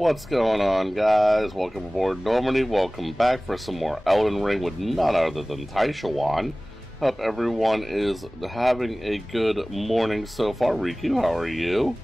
What's going on, guys? Welcome aboard Normandy. Welcome back for some more Elden Ring with none other than Tyshowon. Hope everyone is having a good morning so far. Riku, how are you?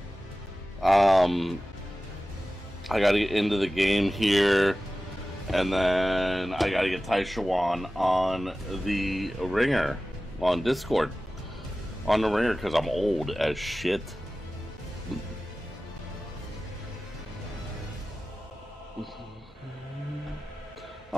Um, I gotta get into the game here, and then I gotta get Tyshowon on the ringer on Discord. On the ringer because I'm old as shit.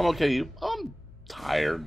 Okay. I'm tired,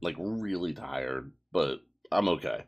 like really tired, but I'm okay.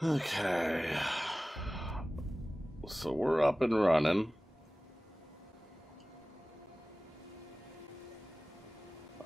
Okay, so we're up and running.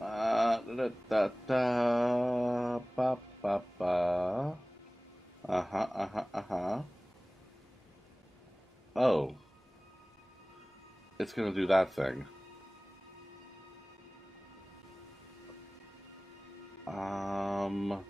Uh, da, da, da, ba, ba, ba. Uh huh, uh huh, uh huh. Oh it's going to do that thing. Um,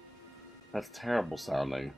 that's terrible sounding.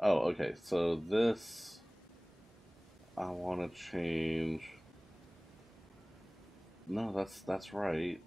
Oh, okay. So this, I want to change. No, that's that's right.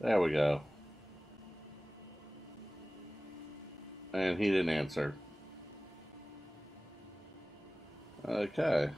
There we go. And he didn't answer. Okay.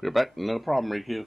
We're back. No problem, Riku.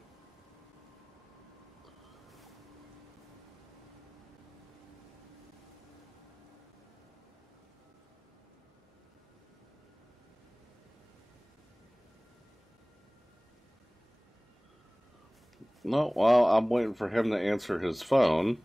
No, well, I'm waiting for him to answer his phone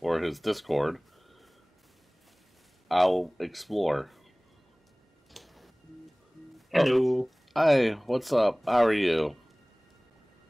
or his Discord. I'll explore. Hello. Oh. Hi, what's up? How are you?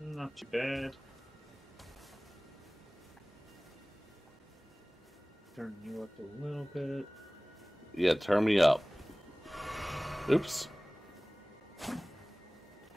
Not too bad. Turn you up a little bit. Yeah, turn me up. Oops. There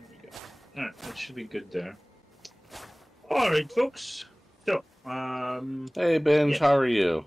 we go. Alright, that should be good there. Alright, folks. So, um. Hey, Benj, yeah. how are you?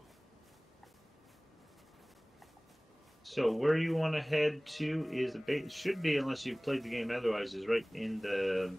So where you want to head to is the base should be unless you've played the game otherwise is right in the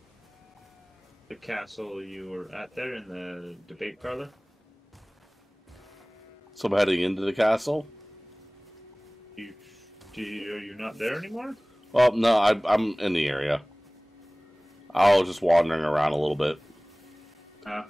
the castle you were at there in the debate parlor. So I'm heading into the castle. You, you are you not there anymore? Well, no, I, I'm in the area. I was just wandering around a little bit. Uh,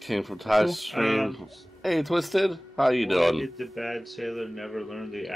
Came from Ty cool. Stream. Um, Hey, Twisted. How you Why doing? did the bad sailor never learn the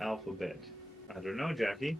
alphabet? I don't know, Jackie.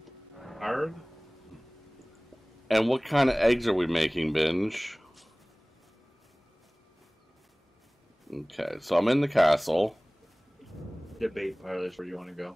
Arg? And what kind of eggs are we making, Binge? Okay, so I'm in the castle. Debate parlor is where you want to go.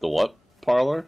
The what parlor?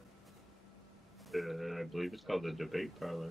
Uh, I believe it's called the debate parlor.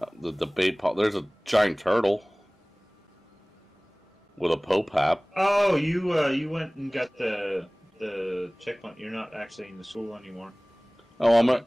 Uh, the debate parlor. There's a giant turtle with a popap. Oh, you uh, you went and got the the checkpoint. You're not actually in the school anymore. Oh, I'm gonna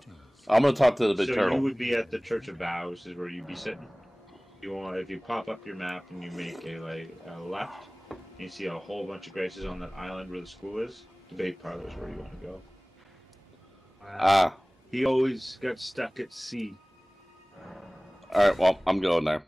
I'm gonna talk to the big so turtle. you would be at the Church of Vows, is where you'd be sitting. You want if you pop up your map and you make a like a left, you see a whole bunch of graces on that island where the school is. Debate parlor is where you want to go. Ah. Uh, he always got stuck at sea. All right, well, I'm going there.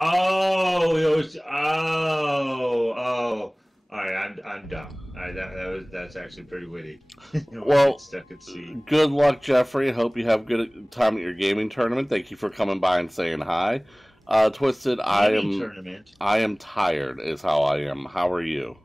Oh, it was. Oh, oh. All right, I'm I'm dumb. All right, that, that was that's actually pretty witty. well, stuck at sea. Good luck, Jeffrey. I hope you have good time at your gaming tournament. Thank you for coming by and saying hi. Uh, Twisted, gaming I am tournament. I am tired. Is how I am. How are you?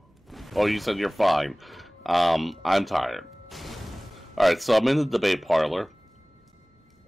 Oh, you said you're fine. Um, I'm tired. All right, so I'm in the debate parlor.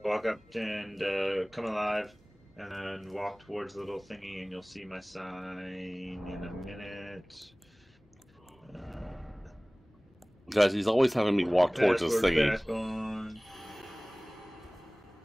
Walk up and uh, come alive and then walk towards the little thingy and you'll see my sign in a minute. Uh, Guys, he's always having me walk towards this thingy. Back on.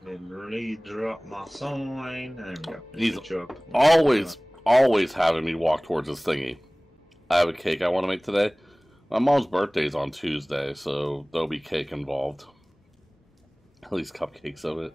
And really drop my sign. There we go. He's always, always having me walk towards this thingy. I have a cake I want to make today. My mom's birthday is on Tuesday, so there'll be cake involved. At least cupcakes of it.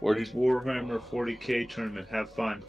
Or just Warhammer 40k tournament. Have fun.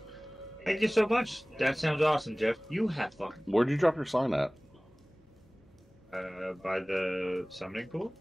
Thank you so much. That sounds awesome, Jeff. You have fun. Where'd you drop your sign at? Uh, by the summoning pool.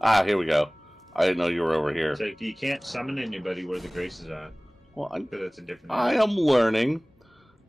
Ah, here we go. I didn't know you were over here. It's like you can't summon anybody where the grace is at. Well, I'm, Because that's a different. I am learning.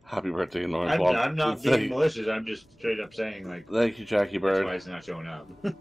Happy birthday, Norm I'm, I'm not being malicious. I'm just straight up saying like Thank you, Jackie that's Bird. why it's not showing up.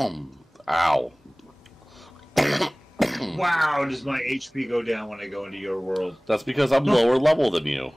Ow. wow, does my HP go down when I go into your world? That's because I'm lower level than you.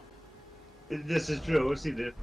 This is true. Let's see the.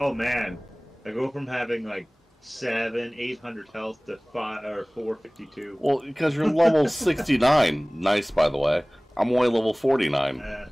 Oh man, I go from having like seven, eight hundred health to five or four fifty two. Well, because you're level 69. Nice, by the way. I'm only level 49. Uh,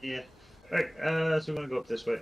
yeah. Alright, uh, so we're gonna go up this way.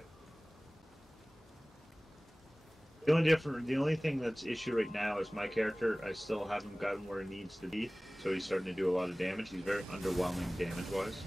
The only different, the only thing that's issue right now is my character. I still haven't gotten where he needs to be, so he's starting to do a lot of damage. He's very underwhelming damage-wise.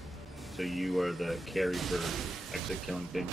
So you are the carry for actually killing things.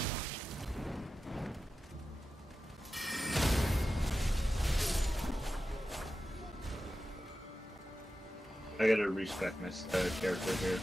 I gotta respect my uh, character here.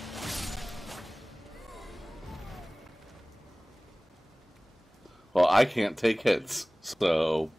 Well, I can't take hits, so.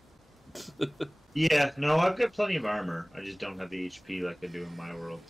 Yeah, no, I've got plenty of armor. I just don't have the HP like I do in my world.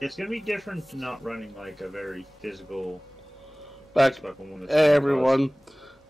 It's gonna be different to not running like a very physical Back, weapon one hey, everyone.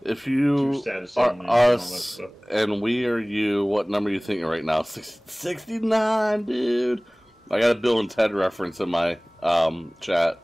If you are elements and all that us and we are you, what number are you thinking right now? 69, dude. I got a Bill and Ted reference in my um, chat.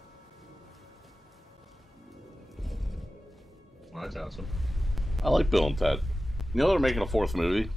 Well, that's awesome. I like Bill and Ted. You know they're making a fourth movie?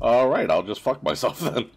Alright, I'll just fuck myself then.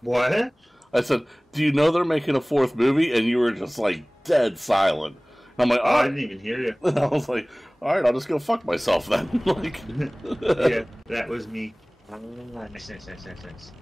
What? I said, Do you know they're making a fourth movie? And you were just like dead silent. And I'm like, Oh, I didn't even hear you. I was like, Alright, I'll just go fuck myself then. like, yeah, that was me. Nice, nice, nice, nice, nice.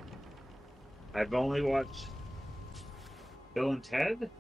I've only watched Bill and Ted.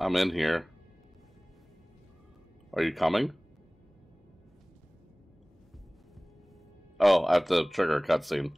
I'm in here. Are you coming? Oh, I have to trigger a cutscene.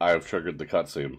I have triggered the cutscene.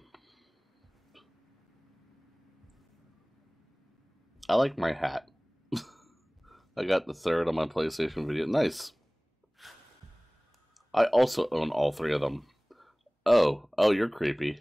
I like my hat. I got the third on my PlayStation video. Nice. I also own all three of them. Oh, oh, you're creepy.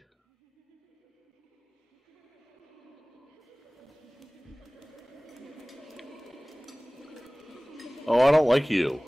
Oh, I don't like you.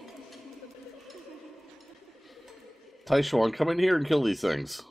Tyshowon, come in here and kill these things.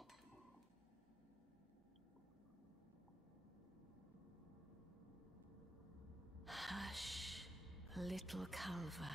Hush, little Calva.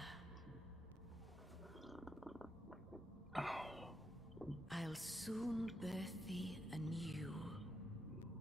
I'll soon birth thee anew,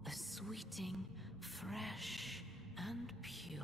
a sweeting, fresh and pure.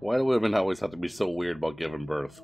Why do women always have to be so weird about giving birth?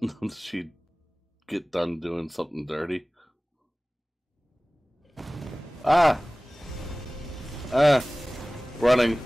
She get done doing something dirty? Ah! Ah! Running.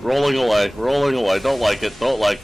Rolling away, rolling away. Don't like it, don't like.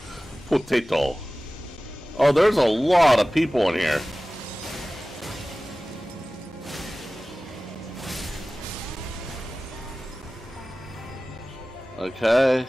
Potato. Oh, there's a lot of people in here. Okay.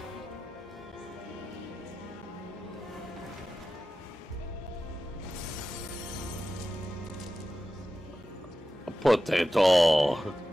Potato.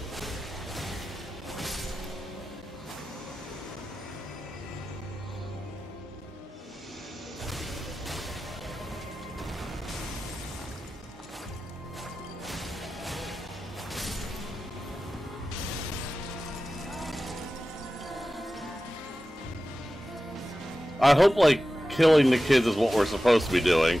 I hope, like, killing the kids is what we're supposed to be doing.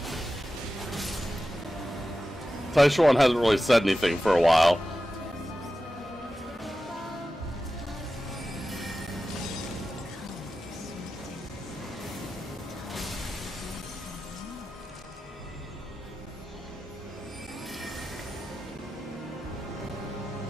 Tyshowon hasn't really said anything for a while.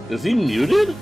Is he muted?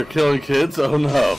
You're killing kids? Oh no.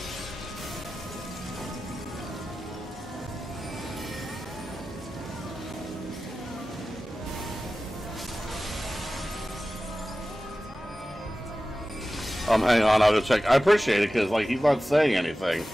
Um, hang on, I'll go check. I appreciate it, because, like, he's not saying anything.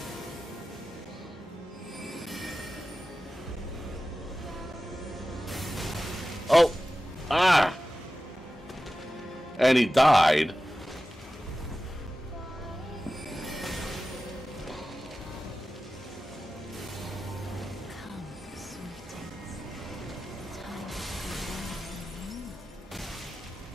Oh! Ah! And he died.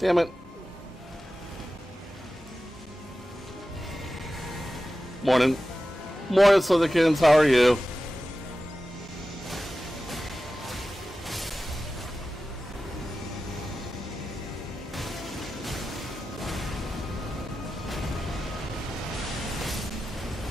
Damn it. Morning. Morning, Slytherkins. How are you?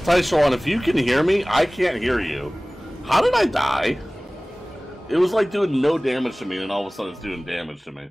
Tyshowon, if you can hear me, I can't hear you. How did I die? It was like doing no damage to me, and all of a sudden it's doing damage to me.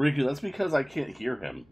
Riku, that's because I can't hear him.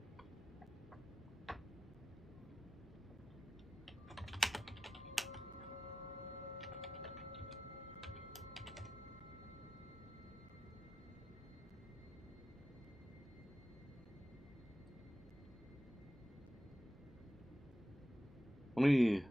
Let me.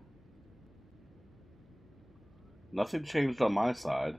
Nothing changed on my side.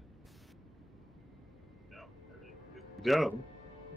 Go.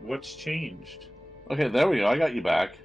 What's changed? Okay, there we go. I got you back.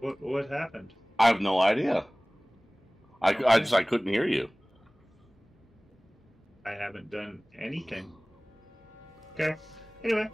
What what happened? I have no idea. I, I just I couldn't hear you. I haven't done anything. Okay. Anyway,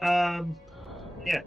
um, yeah.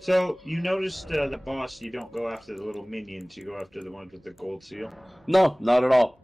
So you noticed uh, the boss. You don't go after the little minions. You go after the ones with the gold seal. No, not at all.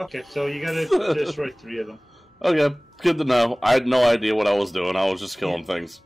Okay, so you gotta destroy three of them. Okay, good to know. I had no idea what I was doing. I was just killing things.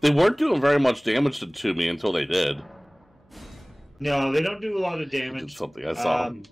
They weren't doing very much damage to, to me until they did. No, they don't do a lot of Did damage. something I saw. Um,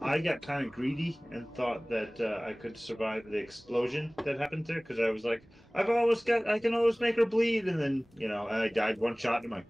I got kind of greedy and thought that uh, I could survive the explosion that happened there because I was like, I've always got, I can always make her bleed, and then you know I died one shot, and I'm like,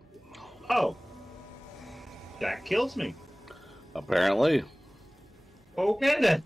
oh, that kills me. Apparently. Okay then.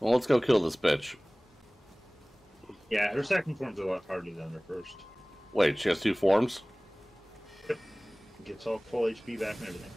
Well, let's go kill this bitch. Yeah, her second form's a lot harder than her first. Wait, she has two forms? Gets all full HP back and everything.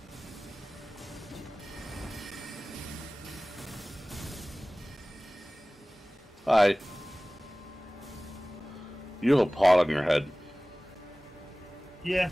Hi. You have a pot on your head. Yeah.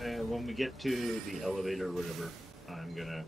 Uh, when we get to the elevator or whatever, I'm gonna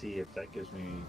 see if that gives me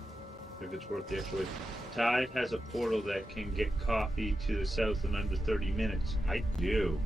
if it's worth the extra wait. Tide has a portal that can get coffee to the south in under 30 minutes. I do.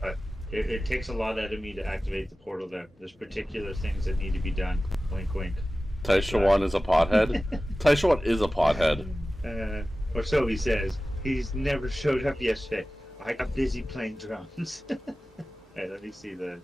But it, it takes a lot out of me to activate the portal there. There's particular things that need to be done. Wink, wink. Tyshowon is a pothead. Tyshowon is a pothead. Uh, or so he says. He's never showed up yesterday. I got busy playing drums. hey, let me see the.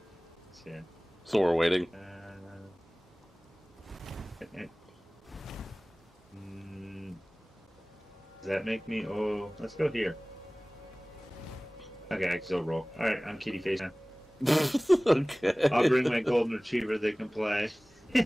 Yeah. So we're waiting. Uh, mm, does that make me? Oh, let's go here. Okay, I can still roll. All right, I'm kitty face now. okay. I'll bring my golden retriever. They can play. uh,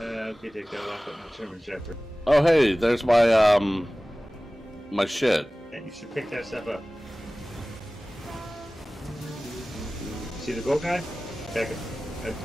okay, take that off with my German Shepherd. Oh hey, there's my um my shit. And you should pick that stuff up. See the gold guy? Attack it,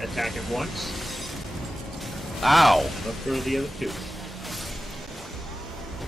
attack it once. Ow! Look for the other two.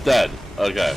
Dead. Okay.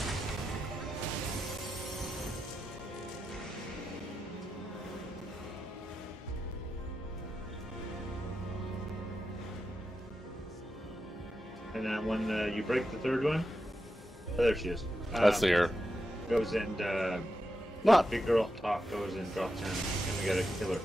And then when uh, you break the third one, oh, there she is. Um, see her. goes and uh, Not. big girl top goes and drops in, and we gotta kill her.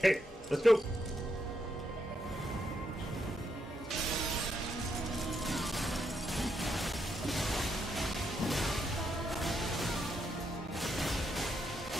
Hey, let's go.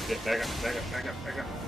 Get back up, back up, back up, back up.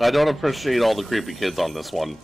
I don't appreciate all the creepy kids on this one.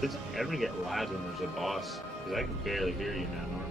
Does it ever get loud when there's a boss? Because I can barely hear you now, Norm.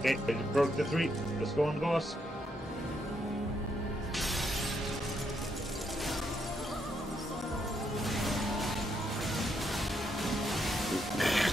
Okay, I just broke the three. Let's go on, boss.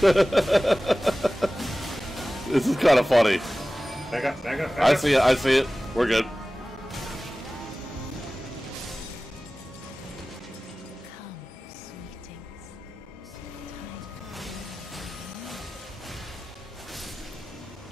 This is kind of funny. Back up, back up, back I see it. I see it. We're good.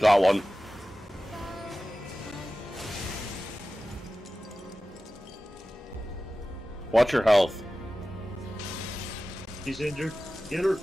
Got one. Watch your health. She's injured. Get her.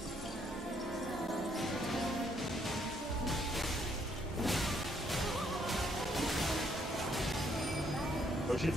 Oh shit.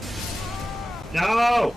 No!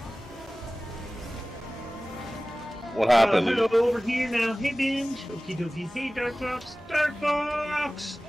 What Uh, happened? hello, over here now. Hey, Binge. Okie dokie. Hey, Dark Fox. Dark Fox!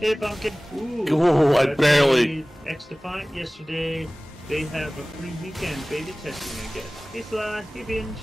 Hey, Pumpkin. Ooh. Ooh, I uh, barely- X Defiant yesterday. They have a free weekend beta testing, I guess. Hey, Sly. Hey, Binge.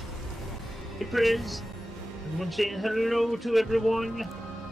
Hey, Priz. Everyone saying hello to everyone.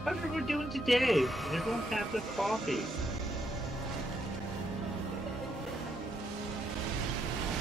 How's everyone doing today? Did everyone have the coffee?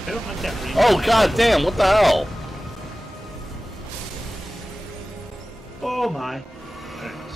I don't like that. Oh god damn! What the hell? Oh my.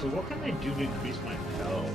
Alright, so what can I do to increase my health?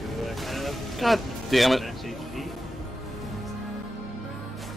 Do I have God damn it! max HP?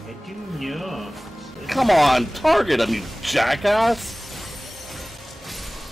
I do not. Come on, target him, you jackass!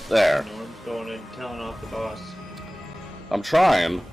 There. Norm's going and telling off the boss. I'm trying.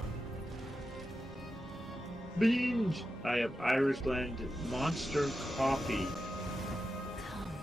Binge! I have Irish blend monster coffee.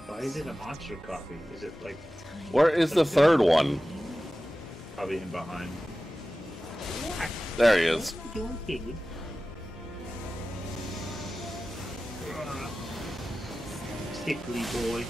Why is it a monster coffee? Is it like time Where is the third one? probably in behind? There he is. What are you doing, kid? Tickly boy.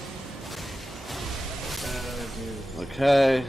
Uh. Okay.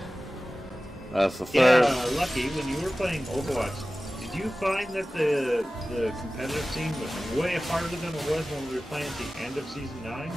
That's the third. Yeah. Lucky, when you were playing Overwatch, did you find that the the competitive scene was way harder than it was when we were playing at the end of season nine?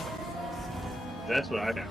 That's what I got.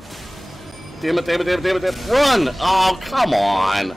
Damn it, damn it, damn it, damn it, damn it. Run! Oh, come on!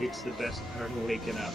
It's the best part of waking up.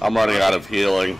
I'm running out of healing.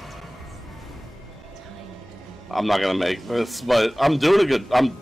I'm not gonna make this, but I'm doing a good. I'm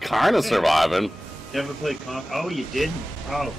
kind of surviving. Never played. Oh, you didn't? Oh.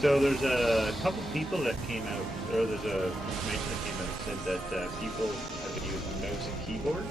So there's a couple people that came out, or there's a information that came out that said that uh, people have been using mouse and keyboard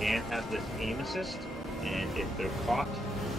and have this aim assist, and if they're caught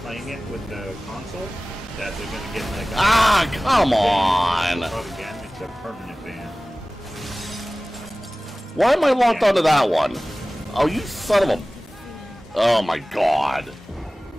playing it with the console, that they're gonna get like a Ah, come on! Again, it's a permanent ban. Why am I locked onto that one? Oh, you son of a! Oh my god!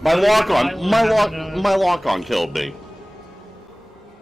My lock on, my lock, have my lock on killed me.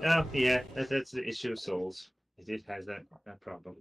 Oh yeah, that, that's the issue of Souls. It has that that problem.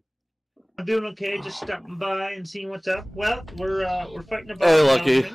I'm doing okay, just stopping by and seeing what's up. Well, we're uh, we're fighting a boss. Hey, Lucky.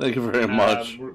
Thank you very Um, much. we're,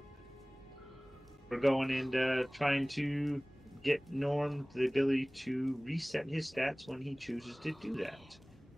we're going and uh, trying to get Norm the ability to reset his stats when he chooses to do that.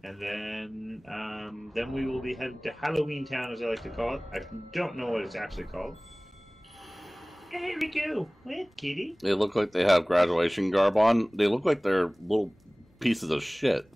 And then um, then we will be headed to Halloween Town, as I like to call it. I don't know what it's actually called. There we go. Well, kitty. They look like they have graduation garb on. They look like they're little pieces of shit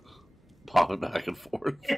popping back and forth.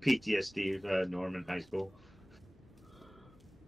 PTSD uh, Norman High School.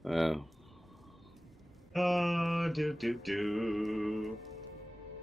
Oh, do do do.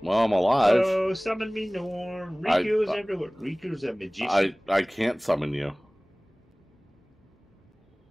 Well, I'm alive. Oh, summon me, Norm. I- Riku's uh, everywhere. Riku's a magician. I I can't summon you.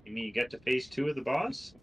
You mean you get to phase two of the boss?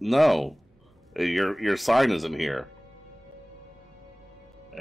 No, your your sign isn't here. Uh,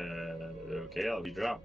okay, I'll redrop.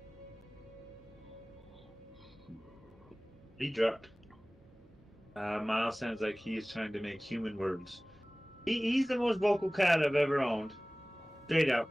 Redrop. Uh, Miles sounds like he's trying to make human words. He, he's the most vocal cat I've ever owned. Straight up.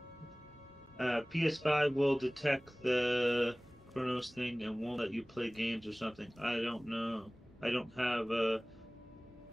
Uh, PS5 will detect the Cronus thing and won't let you play games or something. I don't know. I don't have a,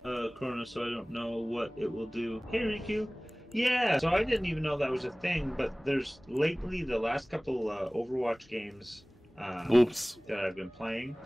a Cronus, so I don't know what it will do. Hey, Riku. Yeah, so I didn't even know that was a thing, but there's lately the last couple uh, Overwatch games uh, Oops. that I've been playing,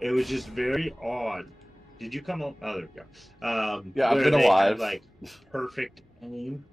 it was just very odd. Did you come? al- Oh, there we go. Um, Yeah, I've where been they had, like perfect aim,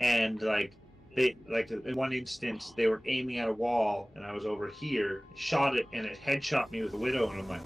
and like they like in one instance they were aiming at a wall, and I was over here, shot it, and it headshot me with a widow, and I'm like,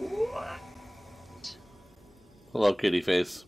what? Hello, kitty face.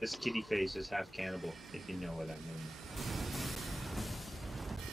This kitty face is half cannibal, if you know what I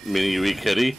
mean. Meaning you eat kitty?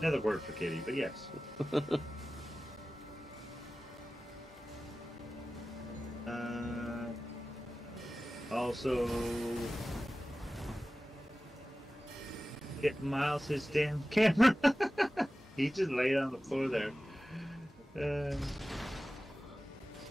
Another word for kitty, but yes. uh, also, get Miles his damn camera. he just laid on the floor there. Uh,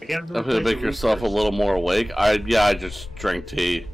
I'm gonna make yourself a little more awake. I yeah, I just drank tea.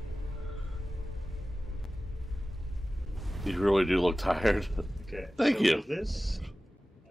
You really do look tired. Okay. Thank so you. This,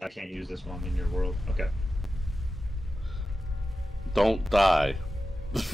I can't use this one in your world. Okay. Don't die.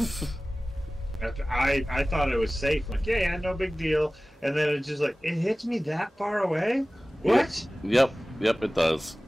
I, I thought it was safe. Like, yeah, yeah, no big deal. And then it's just like, it hits me that far away? What? Yep, yep, it does.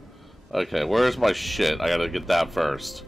Okay, where's my shit? I gotta get that first.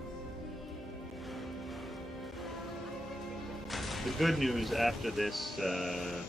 The good news after this, uh,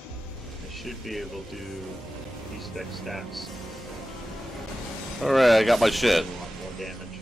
I should be able to these spec stats. Alright, I got my shit. A lot more damage.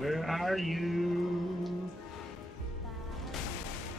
Where are you?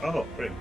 Oh, great.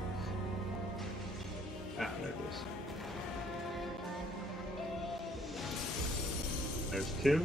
Ah, there it is. There's two.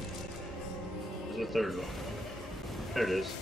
A third one. There it is.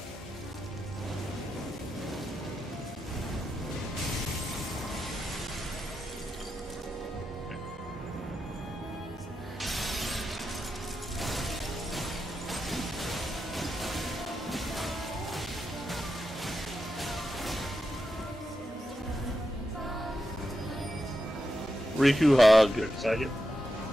Riku hug. Good beside you.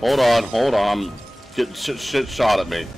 Hold on, hold on. Getting shit, shit shot at me.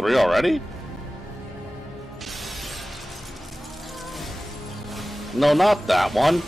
Three already? No, not that one.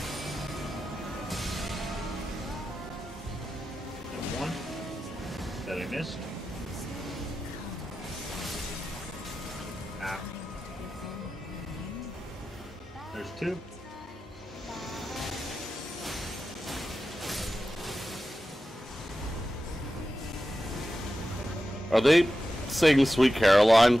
Are they singing Sweet Caroline?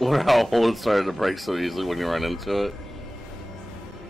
Or how hole it started to break so easily when you run into it?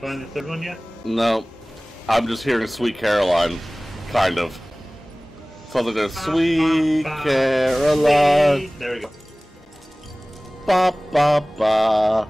Find the third one yet? No. I'm just hearing Sweet Caroline. Kind of. Sounds like there's Sweet Ba, ba. Caroline. Wait, There we go. Ba ba ba.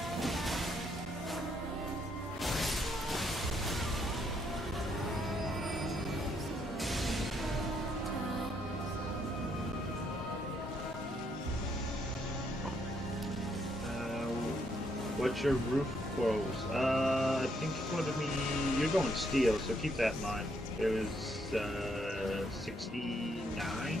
so keep that in mind. It was uh, 69,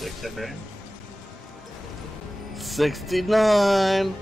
six I 69!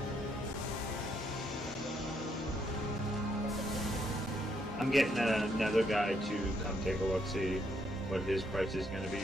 I'm getting another guy to come take a look, see what his price is going to be.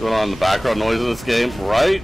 Going on the background noise of this game, right?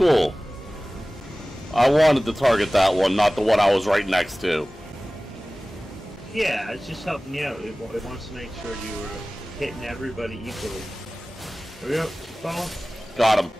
Cool. I wanted to target that one, not the one I was right next to. Yeah, it's just helping you out. It, it wants to make sure you were hitting everybody equally. There we go. Fall. Got him.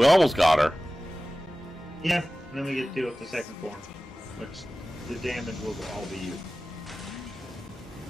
We almost got her. Yeah, and then we get to deal with the second form, which the damage will all be you.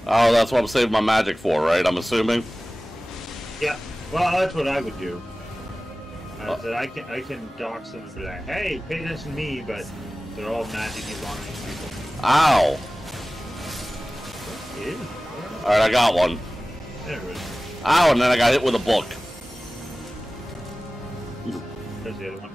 Oh, that's what I'm saving my magic for, right? I'm assuming. Yeah. Well, that's what I would do. I Uh. said I can I can dox them for that. Hey, pay attention to me, but they're all magic belonging people. Ow! Yeah. Alright, I got one. There it is. Ow, and then I got hit with a book. The other one.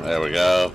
There we go.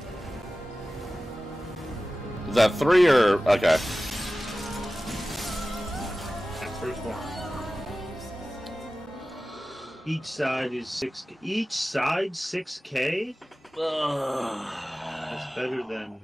Is that three or okay? That first one. Each side is six. Each side six k. That's better than,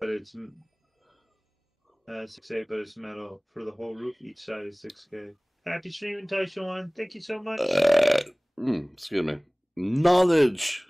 but it's uh, six eight, but it's metal for the whole roof. Each side is six k. Happy streaming, Tyshowon. Thank you so much. Uh, mm, excuse me. Knowledge.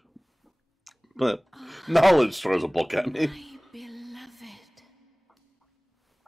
But knowledge throws a book at me. My beloved,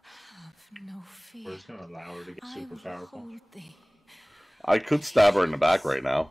have no fear. We're just gonna allow her to get I super will powerful. hold thee. I could stab her in the back right now.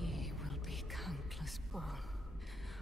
Ye will be countless born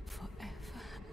forever and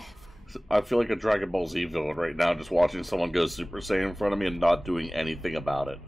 ever. I feel like a Dragon Ball Z villain right now, just watching someone go Super Saiyan in front of me and not doing anything about it.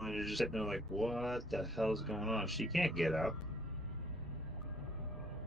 And you're just sitting there like, what the hell's going on? She can't get up.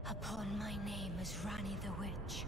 Upon my name is Rani the Witch.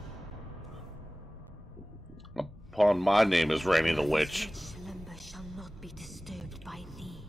Upon my name is Randy the Witch. This slumber shall not be disturbed by thee.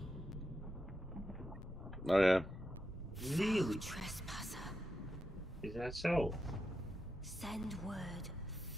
Oh yeah. Really? Trespasser, Is that so? send word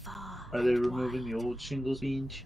far. Are they and removing the old shingles beans?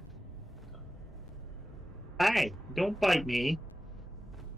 Hey, don't bite me.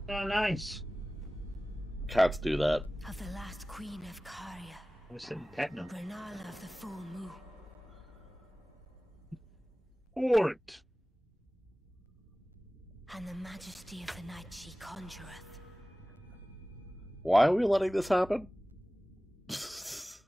Not nice. Cats do that. Of the last queen of Caria, I was sitting petting them. Rennala of the full moon. Ort! and the majesty of the night she conjureth. Why are we letting this happen? Because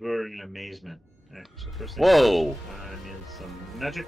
we're in amazement. Alright, so first thing Whoa! Uh, I need some magic.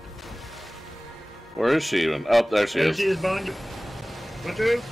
Where is she even? Oh, there she There is. she is behind you. One, two.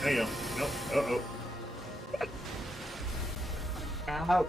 There you go. Nope. Uh oh. Ow.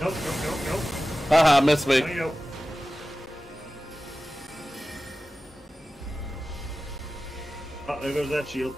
Nope, nope, nope, nope. Haha, missed me. There you go. Oh, there goes that shield.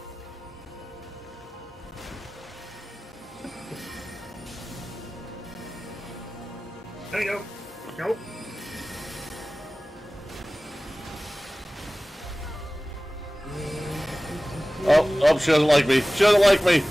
Oh, oh, she doesn't like me. She doesn't like me.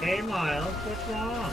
Hey, Miles, what's wrong?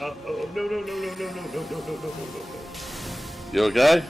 Oh, oh, no, no, no, no, no, no, no, no, no, no, no, no, no. You okay?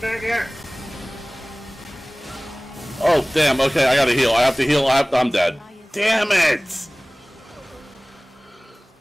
Back here. Oh, damn. Okay, I gotta heal. I have to heal. I have I'm dead. Damn it!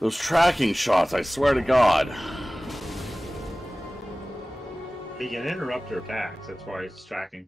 Those tracking shots, I swear to God. He can interrupt her attacks. That's why it's tracking.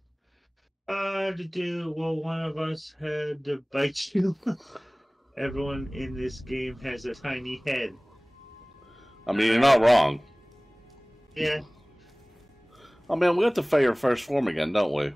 Uh, to do well, one of us had to bite you. Everyone in this game has a tiny head. I mean, you're not wrong. Yeah. Oh man, we have to fight your first form again, don't we?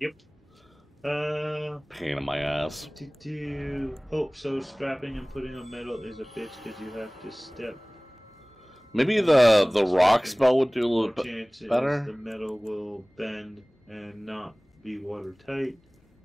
Yep. Uh, Pain in my ass. to do. Oh, so strapping and putting on metal is a bitch because you have to step. Maybe the the rock spell would do a little bit better. the metal will bend and not be watertight.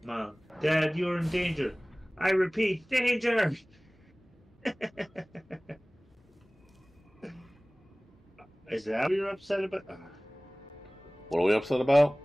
Mom, Dad, you're in danger. I repeat, danger. Is that what you're upset about? What are we upset about?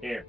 Here,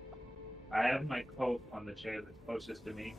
I have my coat on the chair that's closest to me.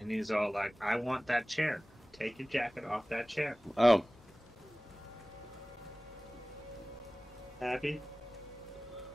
And he's all like, I want that chair. Take your jacket off that chair. Oh, Happy?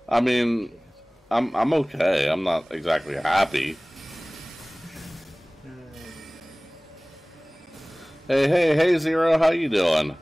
I mean, I'm I'm okay. I'm not exactly happy. Hey, hey, hey, Zero, how you doing?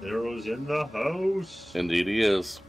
Zero's in the house. Indeed, he is.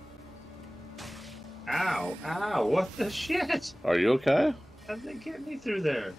Ow, ow, what the shit? Are you okay? How'd they get me through there?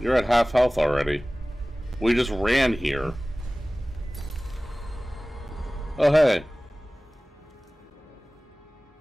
You're at half health already. We just ran here. Oh, hey.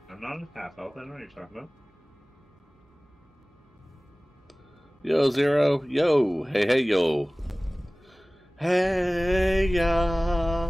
I'm not in half health, I don't know what you're talking about. Yo, Zero. Yo. Hey, hey, yo. Hey, ya.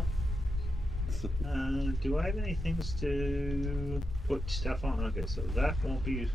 Uh, do I have any things to put stuff on? Okay, so that won't be.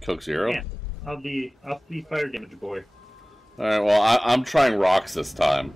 Coke Zero? Yeah, I'll be I'll be fire damage boy. Alright, well, I, I'm trying rocks this time.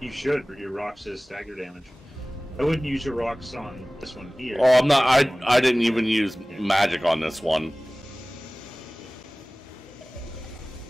You should your rocks is stagger damage. I wouldn't use your rocks on this one here. Oh, I'm not. I, I didn't even use magic on this one.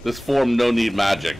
This form no need magic.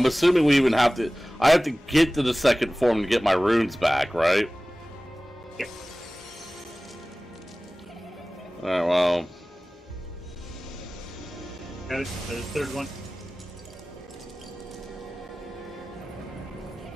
I'm assuming we even have to. I have to get to the second form to get my runes back, right? Yep. Alright, well. Got it. There's a third one.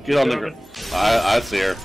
Get on the ground. I, I see her.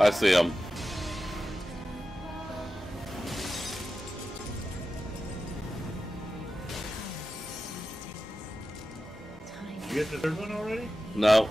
I see him. You get the third one already? No.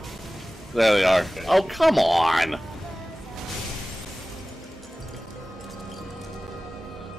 There they are. Okay. Oh, come on.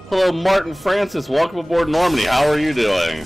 Hello, Martin Francis. Welcome aboard Normandy. How are you doing?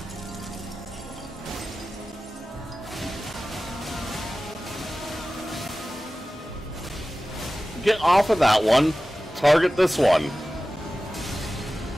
Off of that one. Target this one.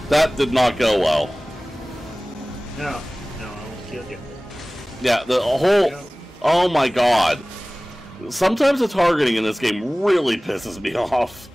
That did not go well. No, no, I almost killed you. Yeah, the whole. Oh my god. Sometimes the targeting in this game really pisses me off.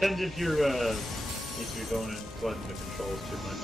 Depends if you're uh, if you're going and flooding the controls too much.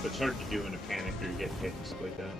But it's hard to do in a panic or you get hit and stuff like that.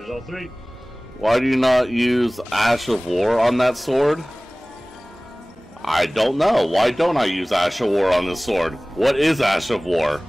There's all three. Why do you not use Ash of War on that sword? I don't know. Why don't I use Ash of War on this sword? What is Ash of War?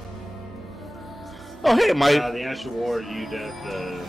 Oh, hey, my. Uh, the Ash of War, you'd have the.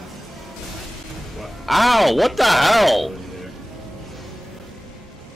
What? Ow, what the hell?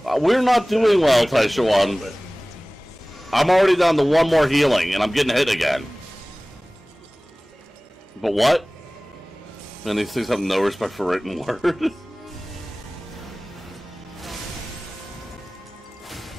Uh, We're not doing well, Tyshowon. But I'm already down to one more healing, and I'm getting hit again. But what? Man, these things have no respect for written word.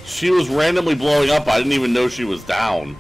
she was randomly blowing up. I didn't even know she was down.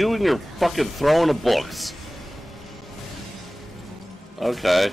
You and your fucking throwing of books. Okay.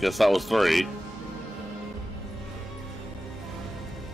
Guess that was three.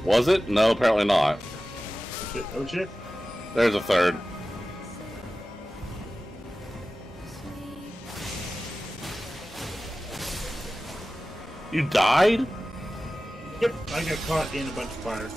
Was it? No, apparently not. shit, oh shit. There's a third. You died? Yep, I got caught in a bunch of fire.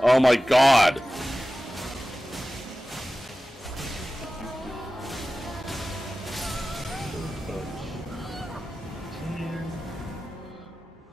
Oh my god.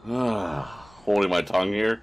Holding my tongue here.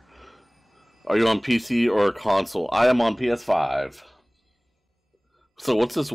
Are you on PC or console? I am on PS5. So what's this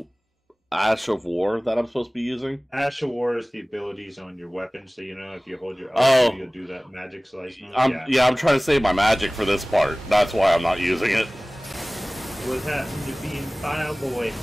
Ash of War that I'm supposed to be using? Ash of War is the abilities on your weapon, so you know if you hold your Oh. you'll do that magic slice. I'm, yeah. I'm trying to save my magic for this part. That's why I'm not using it. What happened to being File Boy?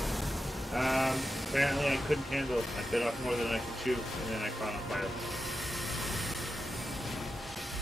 Um, apparently I couldn't handle. it. I bit off more than I could chew, and then I caught on fire.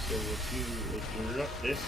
So if you interrupt this,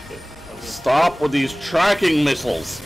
Stop with these tracking missiles.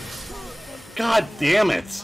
God damn it.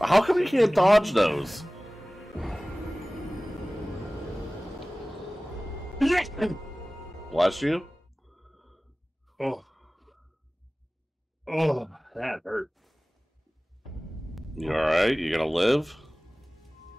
How come you can't dodge those? Bless you. Oh. Oh, that hurt. You alright? You gonna live?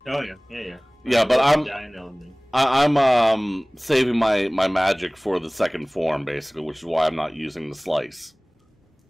Oh yeah, yeah, yeah. Yeah, but I'm dying element. I, I'm um saving my my magic for the second form basically, which is why I'm not using the slice,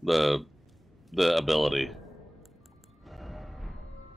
the the ability.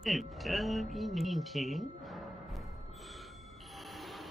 Um, in the meantime,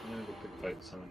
I'm gonna go quick fight someone.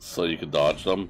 So you can dodge them.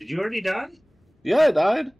Did you already die? Yeah, I died.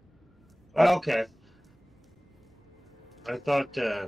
Oh, okay. I thought uh,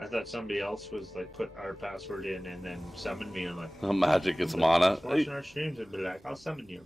I thought somebody else was like put our password in and then summoned me and like Oh, magic is mana. watching our streams and be like, I'll summon you.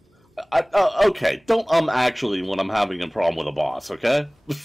I, uh, okay, don't um actually when I'm having a problem with a boss, okay?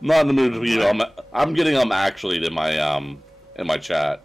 Not in the mood to be um. I'm getting um actually in my um in my chat.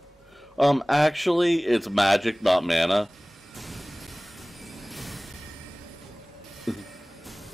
Um, actually, it's magic, not mana.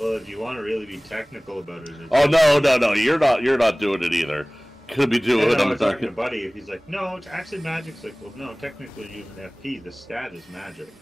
Well, if you want to really be technical about it, Oh no, no, no! You're not. You're not doing it either. Could be Yeah, doing it. no, I'm was talking to. Buddy. If he's like, no, it's actually magic. It's like, well, no, technically using FP, the stat is magic.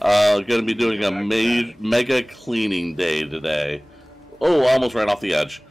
Uh, gonna be doing a ma- mega cleaning day today. Oh, I almost ran off the edge.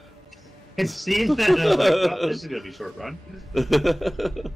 I seen that. and I was like, oh, this is gonna be short run.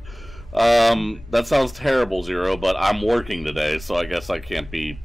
um, that sounds terrible, Zero, but I'm working today, so I guess I can't be.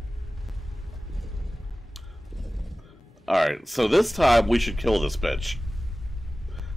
Alright, so this time we should kill this bitch.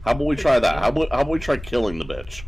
How about we try that? How about, how about we try killing the bitch?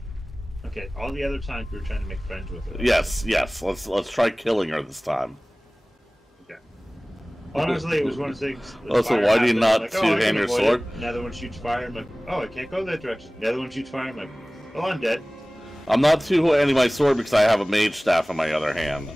Okay, all the other times we were trying to make friends with her. Yes, yes, let's let's try killing her this time. Okay. Honestly, it was one of the things. the Oh, so why do you not like, oh, two-hand your sword? it. Another one shoots fire. I'm like, oh, I can't go that direction. Another one shoots fire. I'm like, oh, I'm dead. I'm not two-handing my sword because I have a mage staff in my other hand.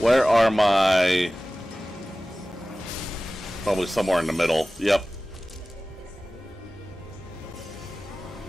Where are my... Probably somewhere in the middle. Yep.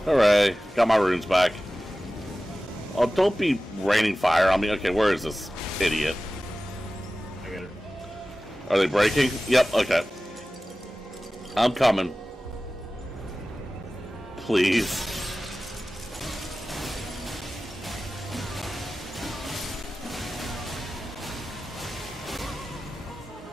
Hooray. Got my runes back. Oh, don't be raining fire on me. Okay, where is this idiot? I got it. Are they breaking? Yep, okay. I'm coming. Please.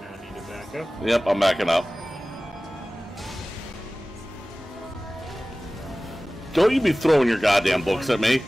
Now I need to back up. Yep, I'm backing up. Don't you be throwing your goddamn books at me.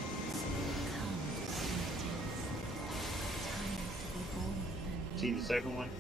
See the second one?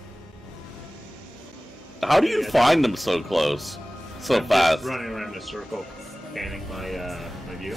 How do you find them so close? So I'm fast. running around in a circle, panning my uh, my view.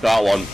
Got one.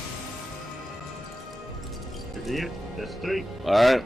Good for you. That's three. Alright,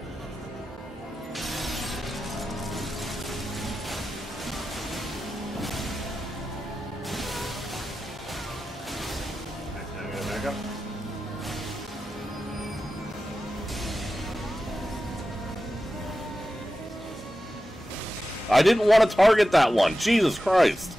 I didn't want to target that one. Jesus Christ.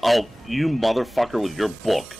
Oh, you motherfucker with your book.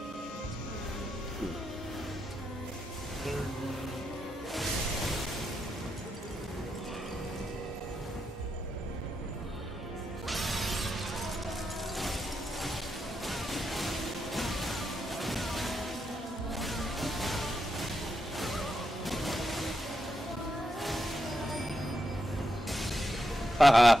Haha.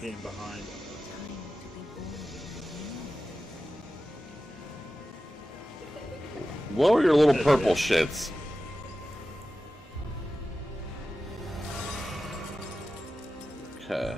being behind. Lower your little purple shits. Okay.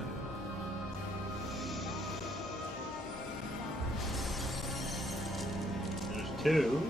There's two.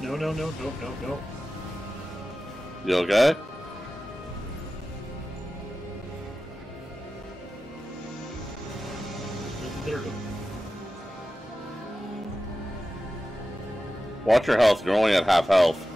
No, no, no, no, no, no. You okay? There's the third. Watch your health. You're only at half health.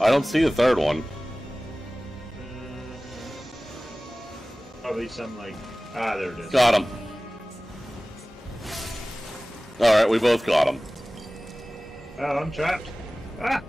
I don't see the third one. Uh, Probably some like ah, there it is. Got him. Alright, we both got him. Oh, I'm trapped. Ah!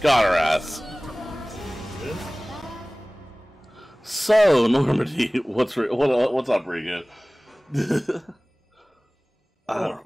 Got her ass. So, Normandy, what's re- what, uh, what's up, Riku? Oh.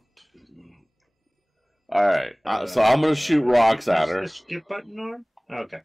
Alright, uh, so I'm gonna shoot rocks at her. skip button on. Okay.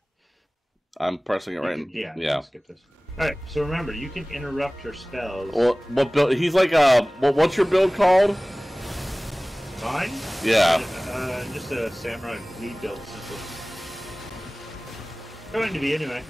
I'm pressing it right. Can- yeah. Yeah. Skip this. All right. So remember, you can interrupt your spells. Well, what build? He's like a. What, what's your build called? Mine? Yeah. Uh, just a samurai lead build. Simple. Going to be anyway.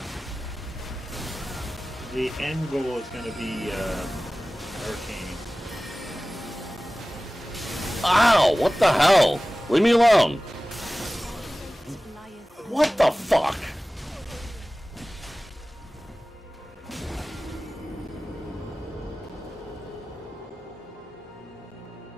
The end goal is going to be uh, arcane. Ow! What the hell? Leave me alone. What the fuck?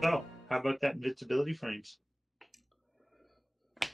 Oh, how about that invincibility frames?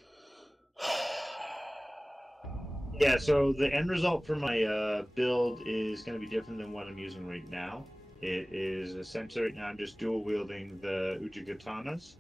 Yeah, so the end result for my uh, build is going to be different than what I'm using right now. It is essentially right now I'm just dual wielding the Uchigatanas,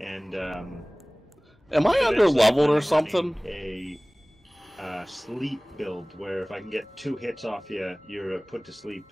and um, Am I under leveled or something? A uh, sleep build where if I can get two hits off you, you're put to sleep.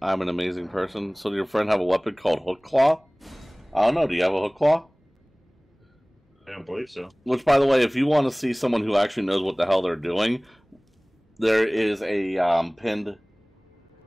I'm an amazing person. So, did your friend have a weapon called Hook Claw? I don't know. Do you have a Hook Claw? I don't believe so. Which, by the way, if you want to see someone who actually knows what the hell they're doing, there is a um, pinned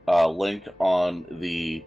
uh, link on the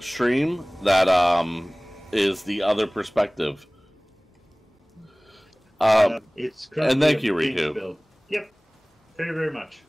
stream that um, is the other perspective. Um, Uh, it's and thank you, Riku. Build. Yep, very very much.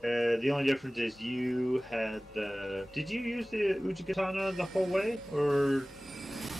Uh, the only difference is you had the. Did you use the Uchigatana the whole way, or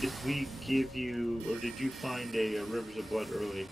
did we give you, or did you find a, uh Rivers of Blood early?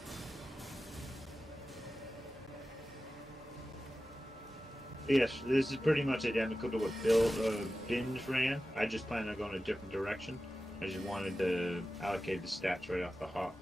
Yes, this is pretty much identical to what Bill uh, Binge ran. I just plan on going a different direction. I just wanted to allocate the stats right off the hop.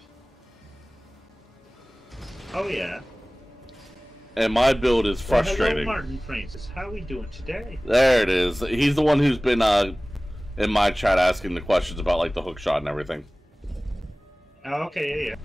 Oh yeah. And my build is Well, hello, frustrating. Martin Francis. How are we doing today? There it is. He's the one who's been uh, in my chat asking the questions about like the hook shot and everything. Oh, okay, yeah, yeah.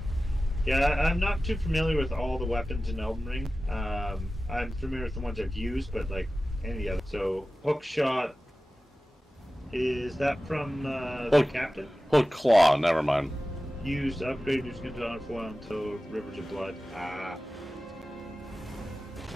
Yeah, I'm not too familiar with all the weapons in Elden Ring. Um, I'm familiar with the ones I've used, but like any other. So, hook shot. Is that from uh, the Hook- captain? Hook claw. Never mind. Used upgrade who's going to foil until Rivers of Blood. Ah.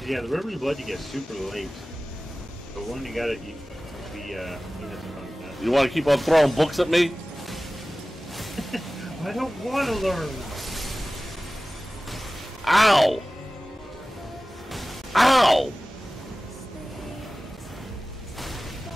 Yeah, the of Blood you get super late. But when you got it, you be uh, you had some fun with that. You want to keep on throwing books at me? I don't want to learn. Ow! Ow!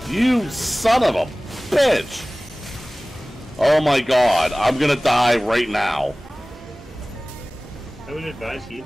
You son of a bitch! Oh my god, I'm gonna die right now. I would advise healing.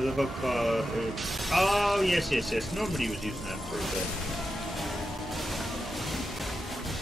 The hook uh, is- Oh yes, yes, yes. Nobody was using that for a bit.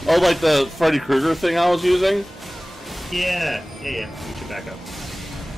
Oh, like the Freddy Krueger thing I was using? Yeah, yeah, yeah. We should back up.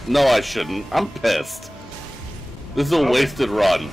No, I shouldn't. I'm pissed. This is a Okay. wasted run.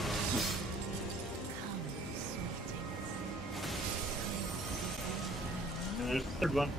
And there's the third one.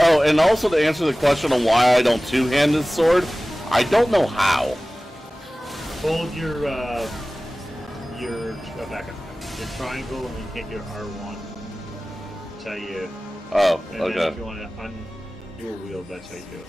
Oh, and also to answer the question on why I don't two-hand this sword, I don't know how. Hold your uh, your uh, back up. Your triangle and then hit your R1. Tell you. Oh, And then if you want to un dual wield, that's how you do it.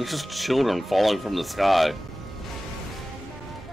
It's just children falling from the sky.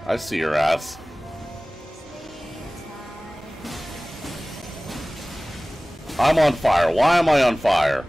I see your ass. I'm on fire. Why am I on fire?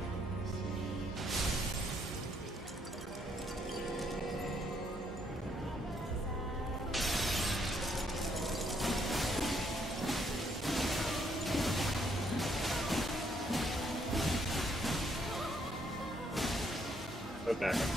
Up.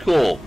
Cool.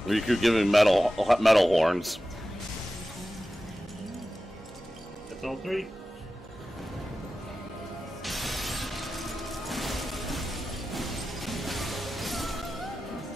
you could give me metal metal horns. That's all three.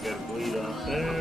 Got bleed off there.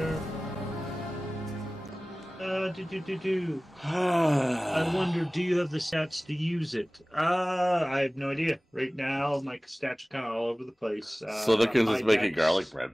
Do do do do. I wonder, do you have the stats to use it? Uh, I have no idea. Right now, my stats are kind of all over the place. Uh, so they can just high make it dex, garlic bread.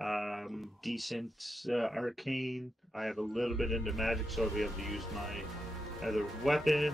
Um, decent uh, arcane. I have a little bit into magic, so I'll be able to use my other weapon.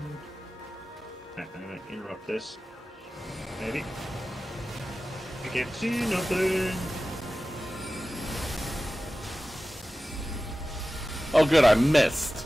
I'm gonna interrupt this. Maybe. I can't see nothing. Oh, good, I missed.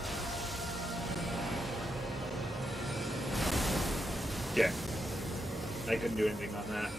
Yeah. I couldn't do anything on that.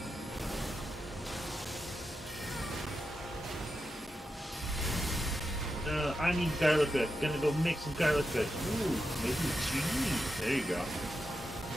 Uh, I need garlic bread. Gonna go make some garlic bread. Ooh, maybe cheese. There you go.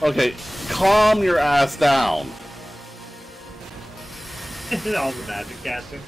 Okay, calm your ass down. All the magic casting.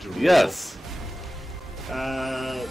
Drool. Yes. Uh,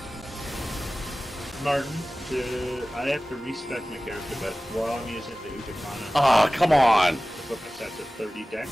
Martin, to, I have to respec my character, but while I'm using the Utakana, Ah, come on. to put my stats at 30 dex,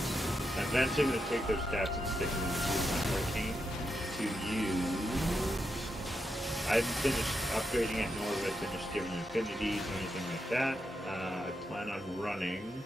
I'm eventually going to take those stats and stick them into my arcane to use. I've finished upgrading it, nor have I finished giving affinities or anything like that. Uh, I plan on running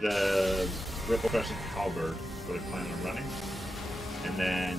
the Ripple Crescent Halberd, what I plan on running. And then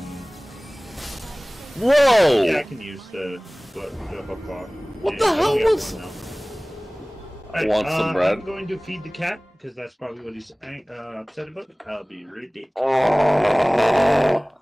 Whoa! yeah, I can use the the, the hook log. What Yeah, the hell was-. Alright, Want some uh, bread? I'm going to feed the cat because that's probably what he's uh, upset about. I'll be right back.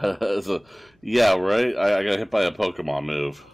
Oh. Yeah, right? I, I got hit by a Pokemon move.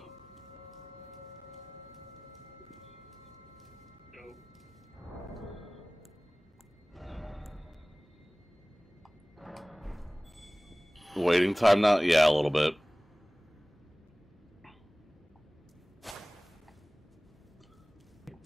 Waiting time now? Yeah, a little bit.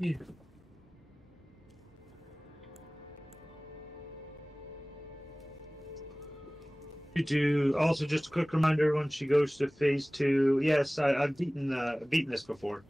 You do also just a quick reminder when she goes to phase two. Yes, I, I've beaten uh, beaten this before.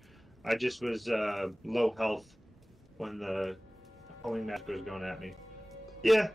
I just was uh, low health when the Halloween massacre was going at me. Yeah,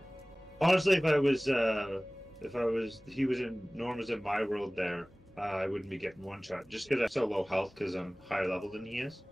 honestly, if I was uh, if I was he was in Norm was in my world there, uh, I wouldn't be getting one shot just because I'm so low health because I'm higher level than he is.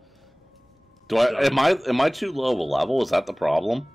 Do I So- am I am I too low of a level? Is that the problem?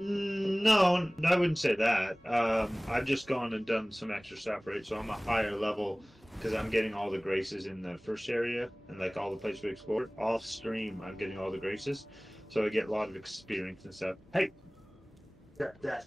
Mm, No, I wouldn't say that. Um, I've just gone and done some extra stuff, right? So I'm a higher level because I'm getting all the graces in the first area and like all the places we explored. Off stream, I'm getting all the graces, so I get a lot of experience and stuff. Hey, that, that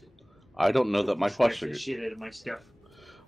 I don't know that my question. shit out of my stuff.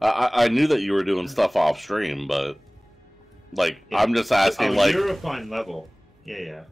I, I I knew that you were doing stuff off stream, but like Yeah. I'm just asking, oh, like you're a fine level. Yeah, yeah.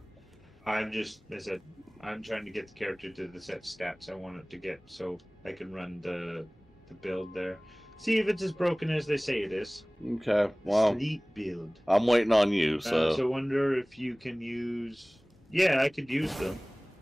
I'm just, I said, I'm trying to get the character to the set stats I want it to get, so I can run the the build there. See if it's as broken as they say it is. Okay, well, Sleep build. I'm waiting on you, so. Uh, so wonder if you can use. Yeah, I could use them,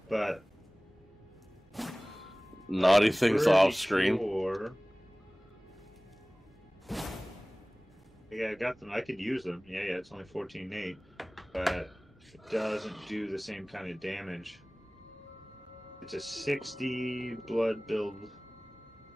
but naughty I'm things off screen. Sure... Yeah, I got them. I could use them. Yeah, yeah. It's only fourteen eight, but it doesn't do the same kind of damage. It's a sixty blood build.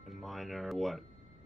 And mine are what?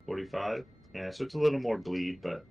Forty five. Yeah, so it's a little more bleed, but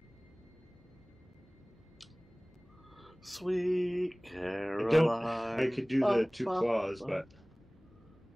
Sweet I Caroline. don't. I could do the two Ba, ba, claws, but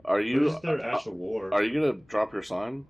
Are you? Who's their uh, Ash of War? Are you gonna drop your sign?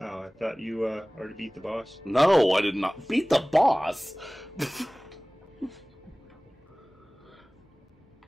Oh, I thought you uh, already beat the boss. No, I did not beat the boss.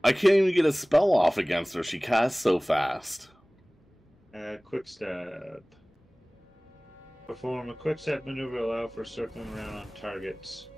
I can't even get a spell off against her. She casts so fast. Uh, quick step. Perform a quick step maneuver allow for circling around on targets.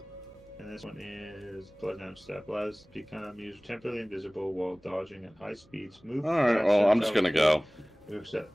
And this one is Bloodhound Step. Allows to become user temporarily invisible while dodging at high speeds. Move. All right. Well, I'm just gonna go. Move step.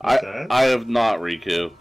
I that? I have not Riku.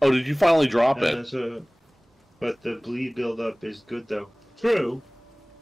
Oh, did you finally drop it? so, but the bleed buildup is good though. True,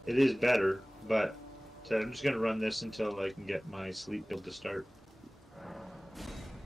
it is better, but so I'm just gonna run this until I can get my sleep build to start.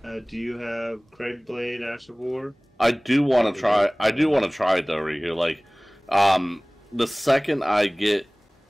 Uh, do you have Craig Blade, Ash of War? I do want to try. I do want to try it though, right here. Like, um, the second I get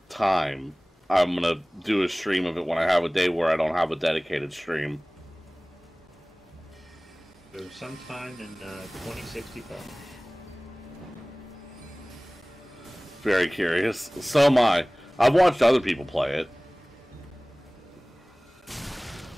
time, I'm gonna do a stream of it when I have a day where I don't have a dedicated stream. So sometime in uh, 2065. Very curious. So am I. I've watched other people play it.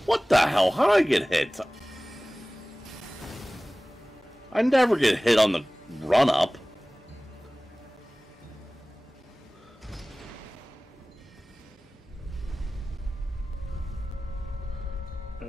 What the hell? How did I get hit? I never get hit on the run up. Uh.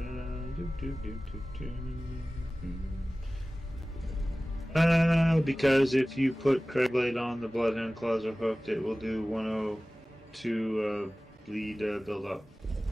Uh, because if you put Craig Blade on, the Bloodhound Claws are hooked, it will do 102 uh, bleed uh, build up.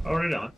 Right on.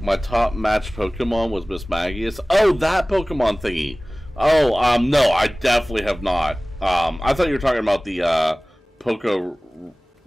My top match Pokemon was Mismagius. Oh, that Pokemon thingy. Oh, um, no, I definitely have not. Um, I thought you were talking about the uh, Poco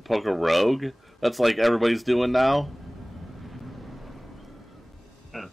Poco Rogue. That's like everybody's doing now. Huh.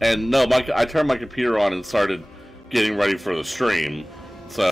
And no, my I turned my computer on and started getting ready for the stream. So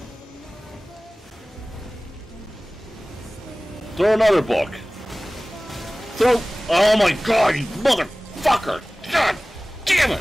throw another book. Throw. Oh my god, you motherfucker! God damn it!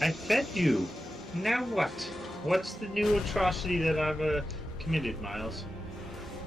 I fed you. Now what? What's the new atrocity that I've uh, committed, Miles?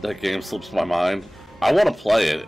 That game slips my mind. I want to play it.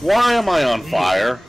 Why am I on fire?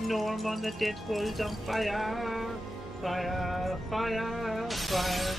Norm on the floor is on fire. Fire, fire, fire.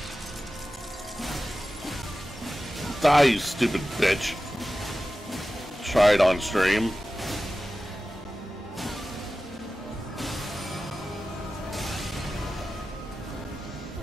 Die, you stupid bitch. Try it on stream.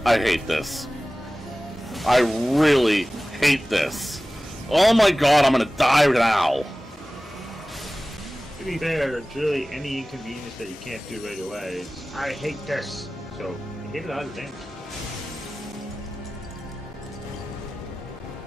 I hate this. I really hate this. Oh my god, I'm gonna die now. To be fair, it's really any inconvenience that you can't do right away. It's, I hate this. So, you hate it out of things.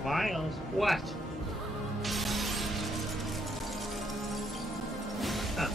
Miles, what? Huh.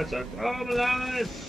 A oh, I'm alive!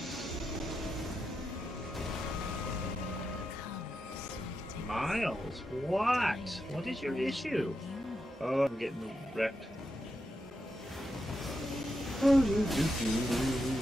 Miles, what? What is your issue? Oh, I'm getting wrecked. Oh.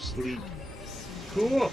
Sleep. Cool.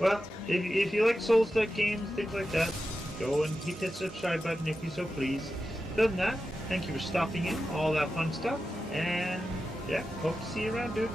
Well, if, if you like Souls-like games, things like that, go and hit that subscribe button if you so please. Other than that, thank you for stopping in, all that fun stuff, and yeah, hope to see you around, dude.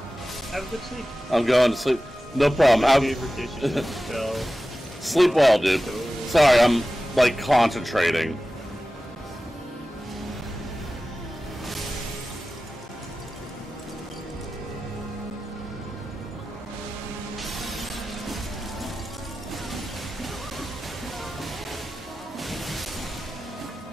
Have a good sleep. I'm going to sleep. No problem. My Have, favorite dishes sleep well, dude. Sorry, I'm like concentrating.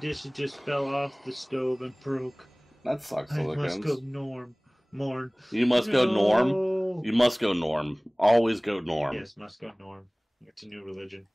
Dishes just fell off the stove and broke. That sucks, I must go norm, mourn. You must go Norm. You must go Norm. Always go Norm. Yes, must go norm. It's a new religion.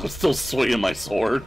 I'm still swinging my sword.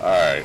Alright.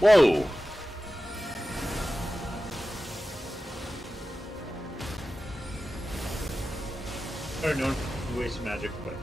Whoa! Or norm, you waste magic, but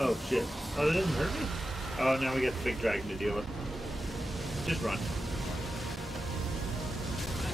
Oh shit. Oh, that doesn't hurt me? Oh, now we got the big dragon to deal with. Just run.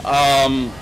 Um.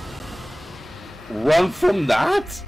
Run from that?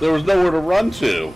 There was nowhere to run to.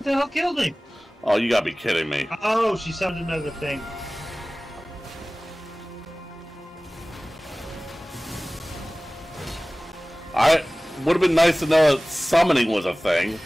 The hell killed me? Oh, you gotta be kidding me. Oh, she summoned another thing. I would have been nice to know that summoning was a thing.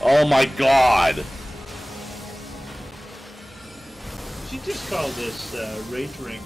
Oh my god. She just called this uh, Rage Ring.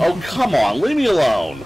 Oh, come on, leave me alone.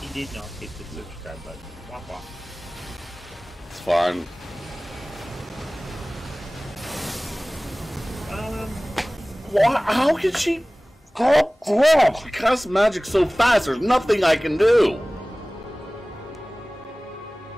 He did not hit the subscribe button. It's fine. Um, Why, how can she... Oh, crap! She casts magic so fast, there's nothing I can do.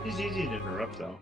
he's easy to interrupt though.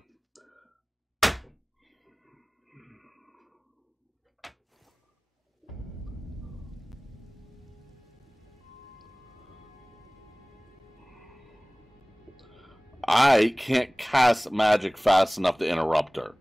I can't cast magic fast enough to interrupt her.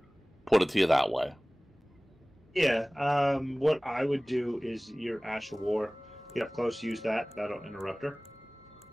Put it to you that way. Yeah, um, what I would do is your Ash of War. Get up close, use that. That'll interrupt her.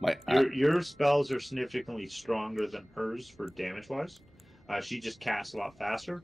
My Your, your spells are significantly stronger than hers for damage wise. Uh, she just casts a lot faster.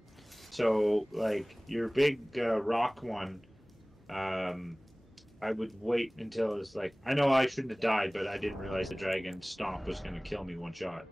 So, like, your big uh, rock one, um, I would wait until it's like. I know I shouldn't have died, but I didn't realize the dragon stomp was going to kill me one shot.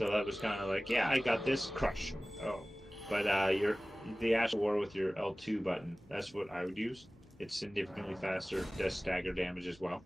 So that was kind of like, yeah, I got this. Crush. Oh. But uh, your the Ash War with your L2 button, that's what I would use. It's significantly faster, does stagger damage as well.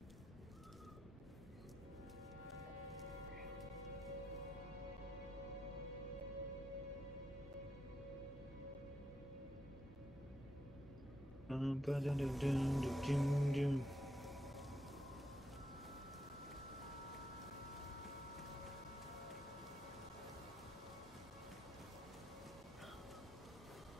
Dum,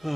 Why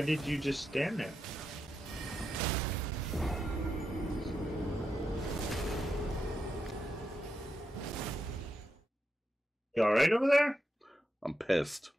did you just stand there? You alright over there? I'm pissed.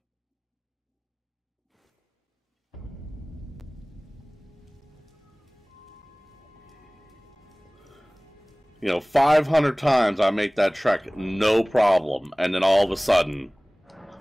you know, 500 times I make that trek, no problem. And then all of a sudden,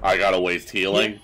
I gotta waste healing. Yeah.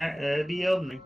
That'd be elderly.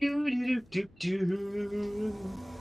Do do do do do.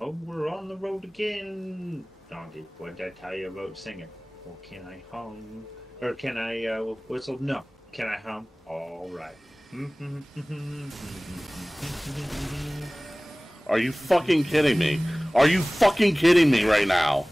Oh, we're on the road again. Donkey, what did I tell you about singing? Well, can I hum? Or can I uh, whistle? No. Can I hum? All right. Are you fucking kidding me? Are you fucking kidding me right now?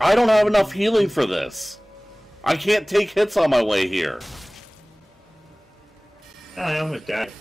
I don't have enough healing for this. I can't take hits on my way here. I almost died.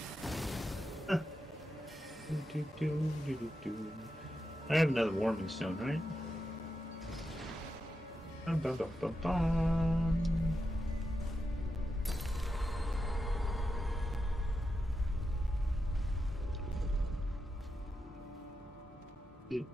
I have another warming stone, right?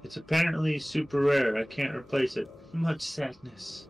It's apparently super rare. I can't replace it. Much sadness.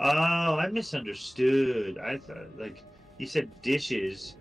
Oh, I misunderstood. I thought, like, you said dishes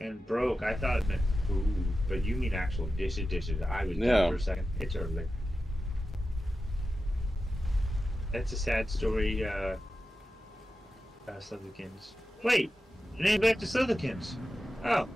and broke. I thought it meant food, but you mean actual dishes, dishes. I was Yeah. for a second. It's early. That's a sad story, uh, uh Slithikins. Wait! Name back to Slithikins! Oh,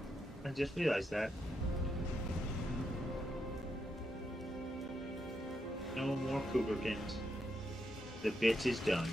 I just realized that. No more Cougarkins. The bitch is done.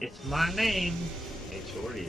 It's my name. It sure is.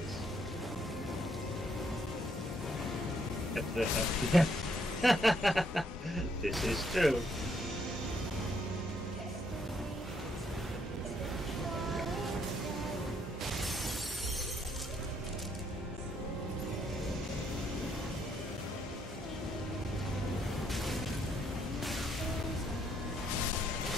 this is true.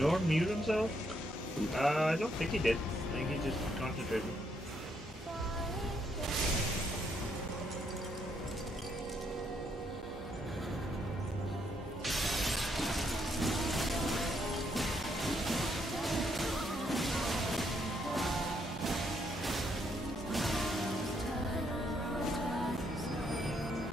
Norm mute himself? Uh, I don't think he did.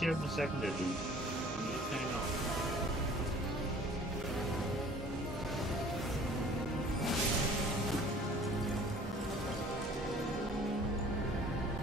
I'll let you a second or two. Hang on.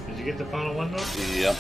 Did you get the final one though? Yep.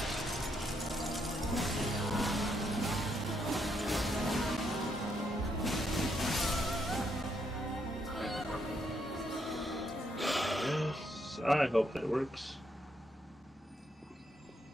Yes, I hope that works.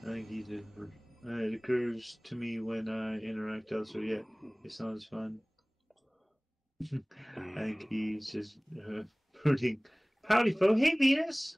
I think he did. Uh, it occurs to me when I interact elsewhere. Yeah, it's not as fun. I think he's just uh, hurting. Howdy, fo. Hey, Venus.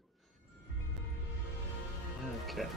Okay.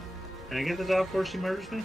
Can I get the dog before she murders me?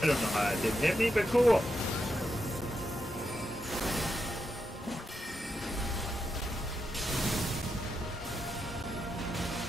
I don't know how it didn't hit me, but cool.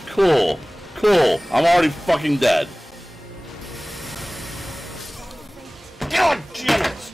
Cool. Cool. I'm already fucking dead. God damn it!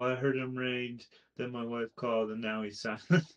I heard him rage, then my wife called, and now he's silent.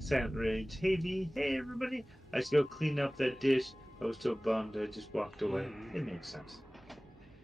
silent rage. Hey V, hey everybody! I still clean up that dish. I was so bummed I just walked away. Hmm. It makes sense.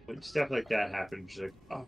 When stuff like that happens, like oh.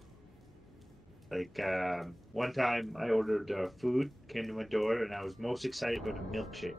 Like um, one time, I ordered uh, food, came to my door, and I was most excited about a milkshake.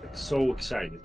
Like so excited.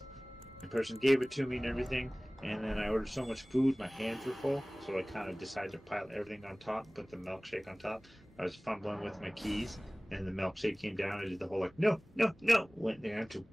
The person gave it to me and everything, and then I ordered so much food, my hands were full, so I kind of decided to pile everything on top, put the milkshake on top. I was fumbling with my keys, and the milkshake came down. I did the whole like, no, no, no, went there to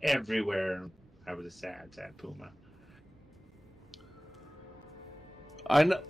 everywhere. I was a sad, sad puma. I know,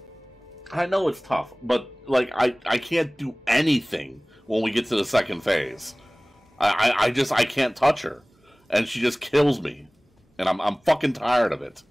I know it's tough, but like I, I can't do anything when we get to the second phase. I, I, I just I can't touch her, and she just kills me, and I'm I'm fucking tired of it.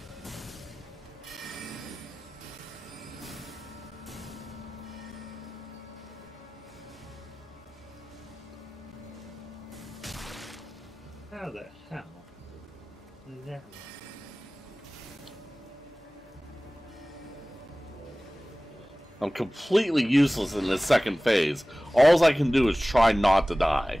Completely useless in this second phase. All I can do is try not to die.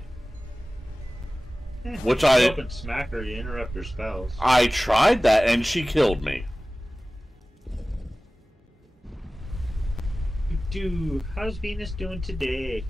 Which I- open smack her, you interrupt her spells. I tried that, and she killed me. Do how's Venus doing today?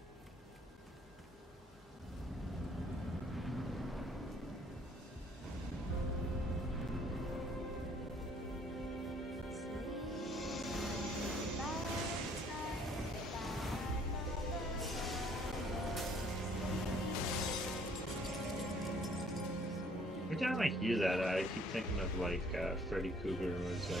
Time I hear that, I keep thinking of like uh, Freddy Krueger like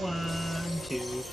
one, two,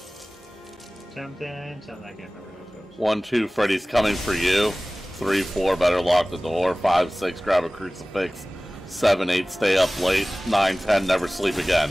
something, something. I can't remember it. One, two, Freddy's coming for you. Three, four, better lock the door. Five, six, grab a crucifix. Seven, eight, stay up late. Nine, ten, never sleep again.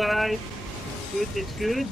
Chilling with the wife. Good, it's good.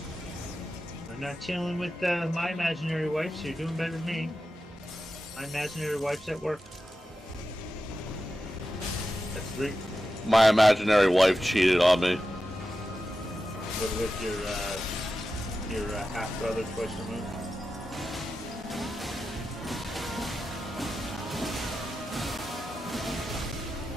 I'm not chilling with uh, my imaginary wife, so you're doing better than me. My imaginary wife's at work. That's three. My imaginary wife cheated on me. With, with your uh, your uh, half brother twice removed.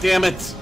Damn it!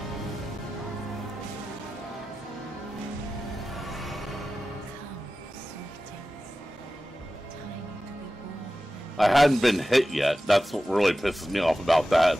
I hadn't been hit yet. That's what really pisses me off about that.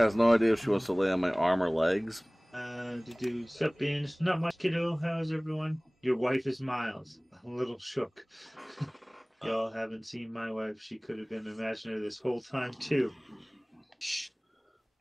Has no idea if she wants to lay on my arm or legs. Uh, to do sup beans. Not much, kiddo. How's everyone? Your wife is Miles. A little shook. Y'all haven't seen my wife. She could have been imaginary this whole time too. Shh.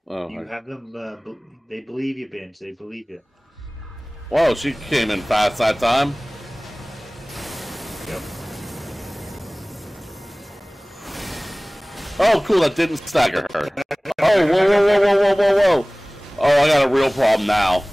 Oh, You I- have them. Uh, be- they believe you, Binge. They believe you. whoa! She came in fast that time. Yep. Oh, cool! That didn't stagger her. Oh, whoa, whoa, whoa, whoa, whoa, whoa, whoa! Oh, I got a real problem now.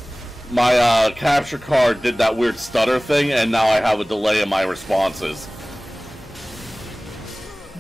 My uh, capture card did that weird stutter thing, and now I have a delay in my responses.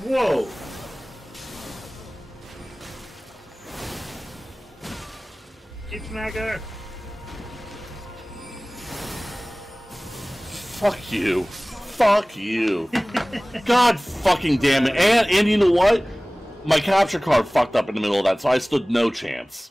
Whoa! Keep smacker! Fuck you. Fuck you. God fucking damn it. And, and you know what? My capture card fucked up in the middle of that, so I stood no chance.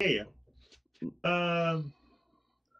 Hey, um,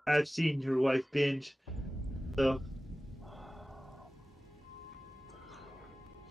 I've seen your wife binge the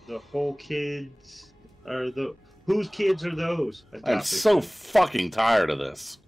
the whole kids are the whose kids are those? I'm so kids. fucking tired of this.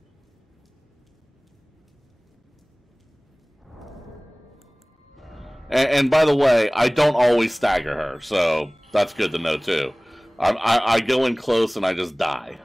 And, and by the way, I don't always stagger her, so that's good to know too. I, I, I go in close and I just die.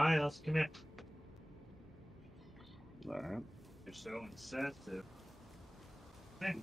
Miles, come here. All right. You're so insensitive. Hey,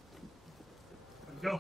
let's go.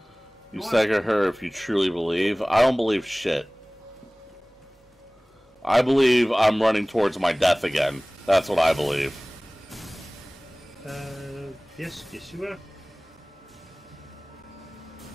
You stagger her if you truly believe. I don't believe shit. I believe I'm running towards my death again. That's what I believe. Uh, yes, yes, you are.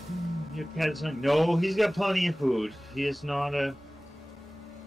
Hmm, Your is not. No, he's got plenty of food. He is not a.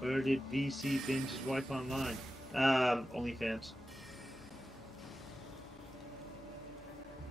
Where did VC binge his wife online? Um, OnlyFans.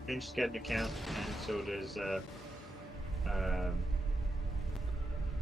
Binge's got an account, and so does uh, um,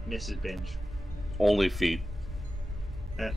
Mrs. Binge. Only feet. Uh,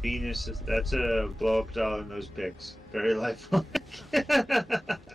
Venus is that's a blow up doll in those pics. Very lifelike.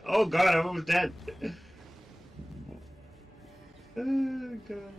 oh god, I'm almost dead. Oh god.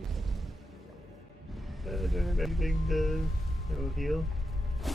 Uh, do I have anything to no heal?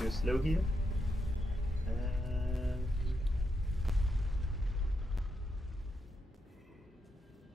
Do slow heal? Um,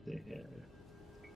yeah.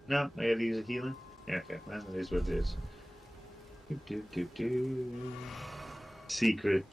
No, I gotta use a healing. Yeah, okay, well, that is what it is. Do, do, do, do. Secret.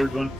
Third one.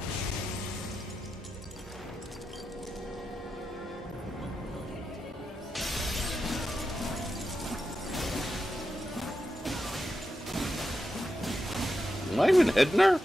Am I even hitting her?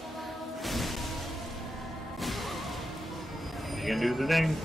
You gonna do the thing?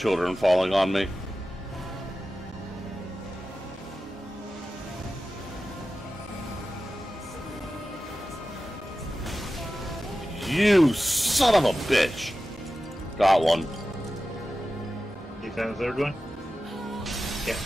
Children falling on me? You son of a bitch! Got one. You found the third one? Yeah.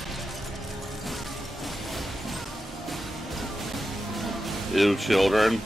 You children.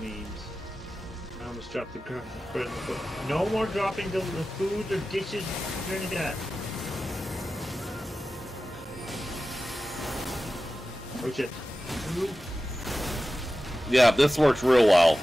Means. I almost dropped the gr- bread. and butter. No more dropping the, the food or dishes or any of that. Oh shit. Yeah, this works real well.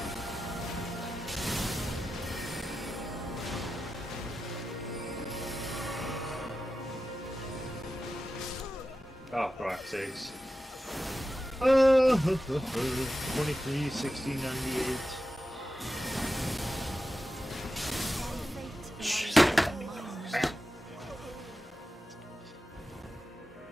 23, 60, 98.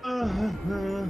Uh,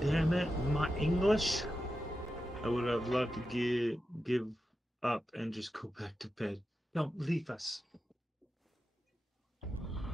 damn it, my English. I would have loved to give give up and just go back to bed. Don't leave us.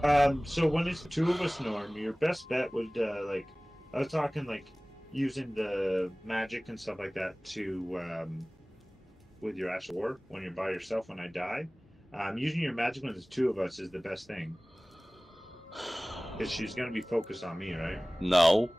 Um. So when it's two of us, Norm, your best bet would uh, like I was talking like using the magic and stuff like that to um, with your actual work when you're by yourself. When I die, um, using your magic when there's two of us is the best thing. Because she's gonna be focused on me, right? No.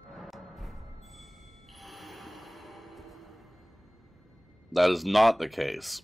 That is not the case.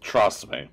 Trust me.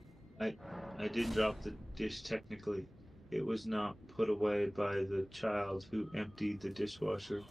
I did drop the dish technically. It was not put away by the child who emptied the dishwasher.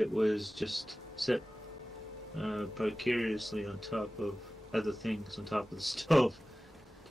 It was just set uh, precariously on top of other things on top of the stove.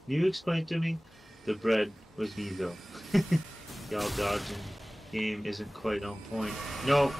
Can you explain to me? The bread was me though. Y'all dodging game isn't quite on point. No.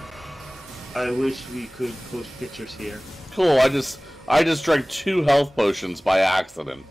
I wish we could post pictures here. Cool, I just I just drank two health potions by accident.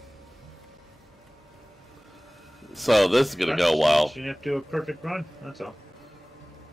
So this is gonna go well. You have to do a perfect run. That's all.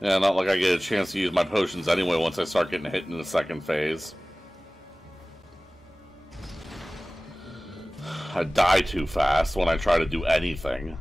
Yeah, not like I get a chance to use my potions anyway once I start getting hit in the second phase. I die too fast when I try to do anything.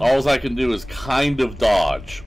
All I can do is kind of dodge.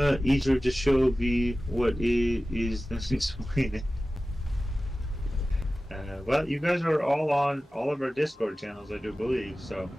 Uh, easier to show me what it is than explain it. Uh, well, you guys are all on all of our Discord channels, I do believe, so.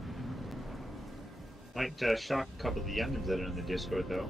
Might uh, shock a couple of the youngins that are in the Discord, though.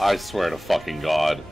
I swear to fucking God.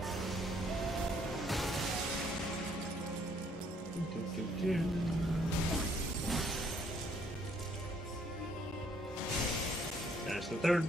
The third.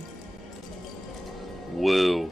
Woo.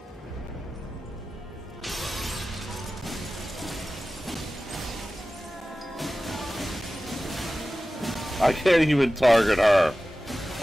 I can't even target her.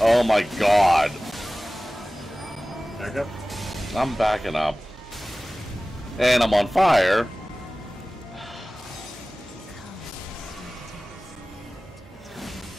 Oh my god. Back up. I'm backing up. And I'm on fire.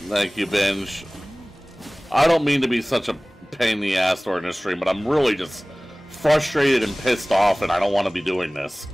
Thank you, Binge. I don't mean to be such a pain in the ass during this stream, but I'm really just frustrated and pissed off, and I don't want to be doing this.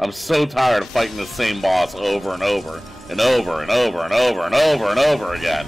I'm so tired of fighting the same boss over and over and over and over and over and over and over again.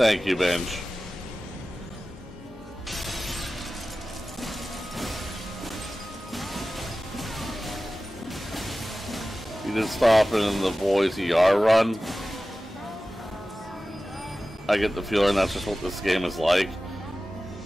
Thank you, Binge. You didn't stop in the boys ER run. I get the feeling that's just what this game is like.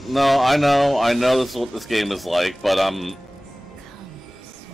No, I know, I know this is what this game is like, but um, Come, sweetings,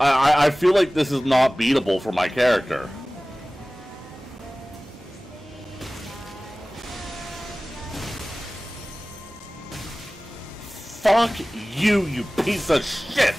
I, I- I feel like this is not beatable for my character. Fuck you, you piece of shit!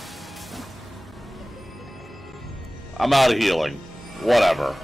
I'm out of healing. Whatever.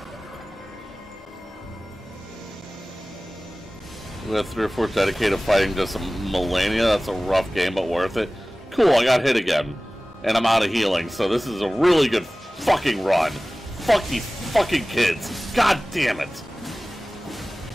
We have three or four dedicated fighting just Malenia. That's a rough game, but worth it. Cool, I got hit again. And I'm out of healing, so this is a really good fucking run. Fuck these fucking kids. God damn it.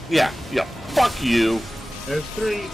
Yeah, yeah, fuck you. There's three.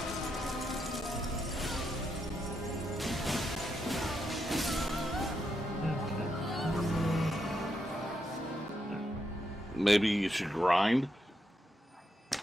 Maybe you should grind?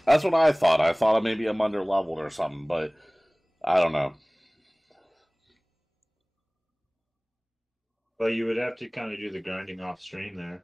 That's what I thought. I thought maybe I'm under leveled or something, but I don't know. Well, you would have to kind of do the grinding off stream there.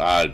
I.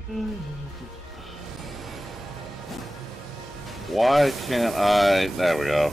Why can't I? There we go.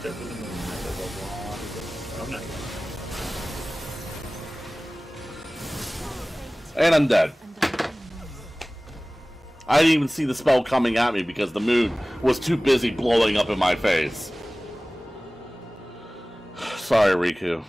For the moon. I'm not. And I'm dead. I didn't even see the spell coming at me because the moon was too busy blowing up in my face. Sorry, Riku.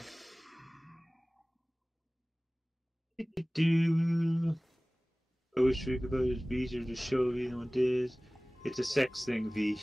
I wish we could his easier to show you what it is. It's a sex thing, V.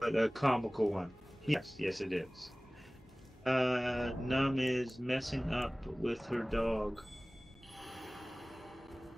but a comical one. Yes, yes it is. Uh, Num is messing up with her dog.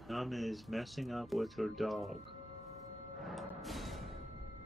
Num is messing up with her dog.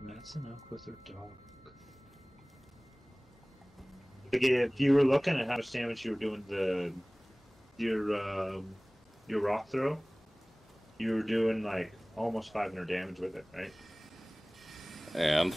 Messing up with her dog. Like if you were looking at how much damage you were doing the your um, your rock throw, you were doing like almost 500 damage with it, right? And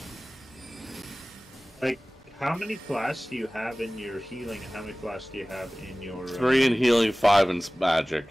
how many flasks do you have in your healing, and how many flasks do you have in your? uh, three in healing, five in magic.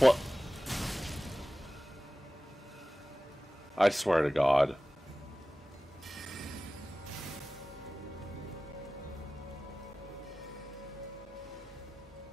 What? I swear to God.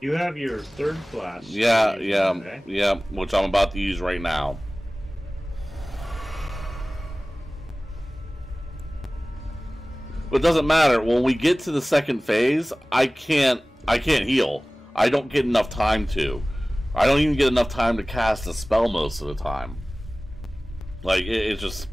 You have your third flask. Yeah, yeah, right? yeah, which I'm about to use right now. But it doesn't matter. When we get to the second phase, I can't I can't heal. I don't get enough time to. I don't even get enough time to cast a spell most of the time. Like it, it's just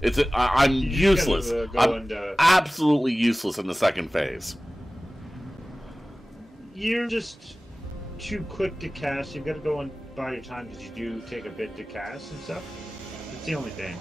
it's I, just gotta, useless. uh, go I'm uh, absolutely useless in the second phase. You're just too quick to cast. You've got to go and buy your time because you do take a bit to cast and stuff. It's the only thing.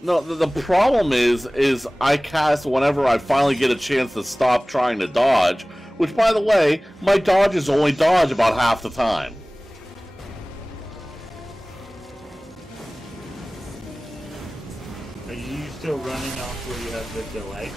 No, the, the problem is, is I cast whenever I finally get a chance to stop trying to dodge. Which, by the way, my dodges only dodge about half the time. are you still running off where you have the delay?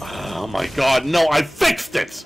Oh my god, no, I fixed it!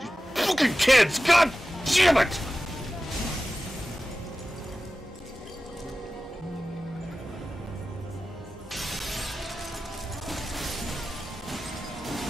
You fucking kids, god damn it!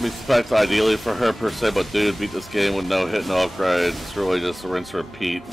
We expect ideally for her per se, but dude, beat this game with no hit, no upgrades. It's really just rinse, repeat,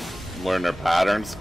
learn their patterns.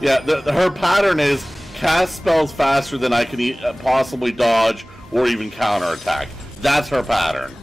Yeah, the, the- her pattern is cast spells faster than I can e- possibly dodge or even counterattack. That's her pattern.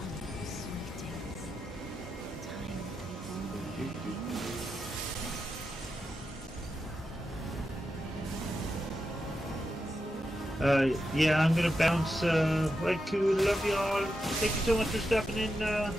Uh, yeah, I'm gonna bounce. Uh, like, cool, love y'all. Thank you so much for stopping in. Uh,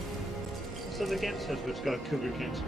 Southern Kansas, that's what's called Cougar, Kansas.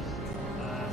Uh,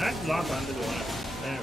I lock onto the one. There.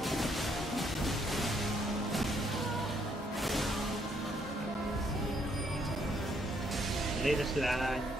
Later, slide.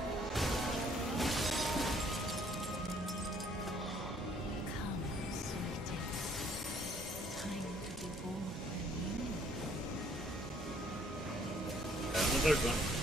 That's the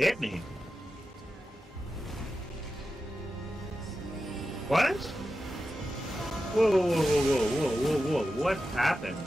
Hit me? What? Whoa, whoa, whoa, whoa, whoa, whoa, whoa. What happened?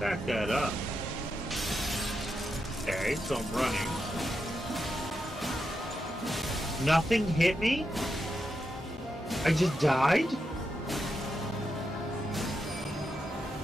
Back that up. Okay, so I'm running. Nothing hit me? I just died?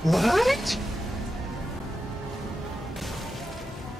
What?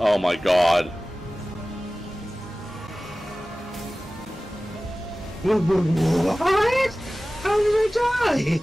Oh my god. What? How did I die?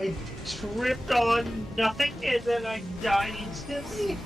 I tripped on nothing and then I died instantly?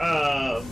Um.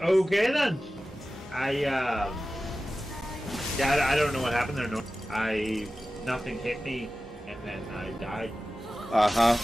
Okay then. I um. Yeah, I don't know what happened there. No, I nothing hit me, and then I died. Uh huh.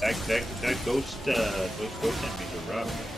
That that that ghost uh those ghost enemies are rough.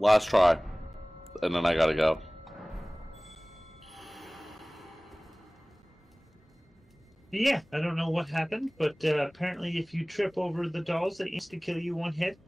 Last try. And then I gotta go. Yeah, I don't know what happened, but uh, apparently if you trip over the dolls, they insta kill you one hit.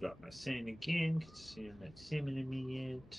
Drop my sand again, because you're not similar me yet.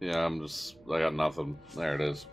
Yeah, I'm just. I got nothing. There it is.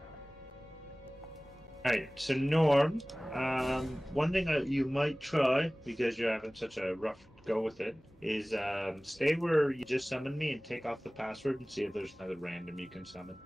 Alright, so Norm, um, one thing that you might try, because you're having such a rough go with it, is um, stay where you just summoned me and take off the password and see if there's another random you can summon.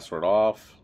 Password off.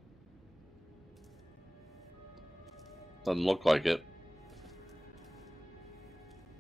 Doesn't look like it.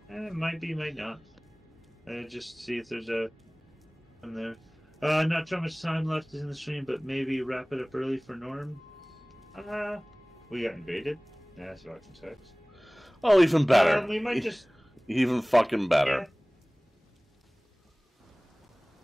Eh, it might be, might not. Uh, just see if there's a one there. Uh, not too much time left in the stream, but maybe wrap it up early for Norm. Uh, we got invaded. Yeah, that's fucking sucks. Oh, even better. Um, we might just. Even fucking better. Yeah.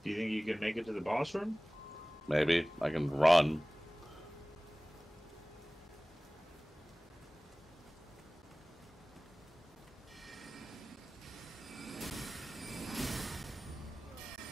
Do you think you can make it to the boss room? Maybe I can run.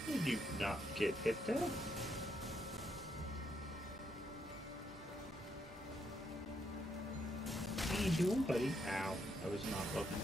Did you not get hit there? What are you doing, buddy? Ow. I was not looking.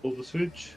Pull the switch.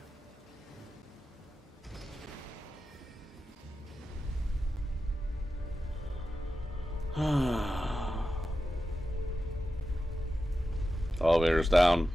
Elevator's down.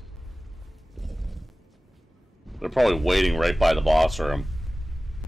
They're probably waiting right by the boss room.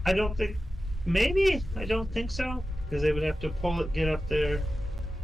I don't think. Maybe? I don't think so. Because they would have to pull it, get up there.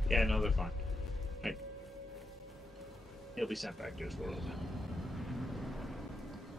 Yeah, no, they're fine. Right. He'll be sent back to his world.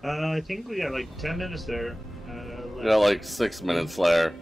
Uh, I think we got like 10 minutes there. Uh, We got like six minutes there.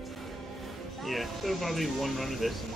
Yeah, so probably one run of this. And...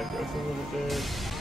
Back up a little bit.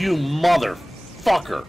You motherfucker.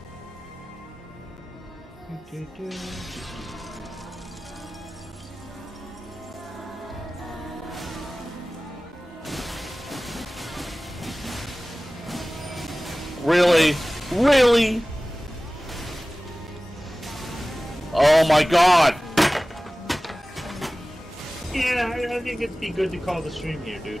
Good to call the stream here, dude.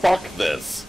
Fuck this.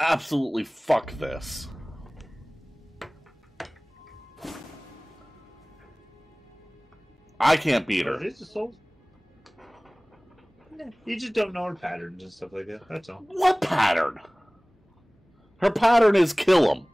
Absolutely fuck this. I can't beat her. It is a soul. You just don't know her patterns and stuff like that. That's all. What pattern? Her pattern is kill him.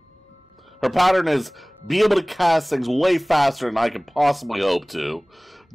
Her pattern is be able to cast things way faster than I can possibly hope to.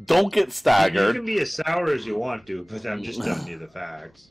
Don't get staggered. You can be as sour as you want to, but I'm just telling you the facts.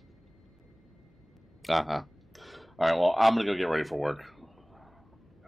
Uh huh. All right. Well, I'm gonna go get ready for work.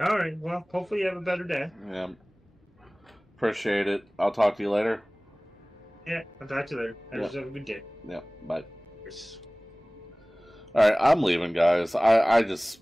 All right. Well, hopefully you have a better day. Yeah. Appreciate it. I'll talk to you later. Yeah, I'll talk to you later. Have Yeah. yourself a good day. Yeah. Bye. All right. I'm leaving, guys. I I just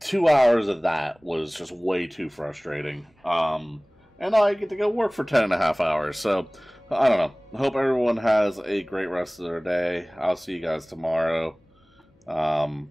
two hours of that was just way too frustrating. Um, and I get to go work for ten and a half hours. So I don't know. Hope everyone has a great rest of their day. I'll see you guys tomorrow. Um,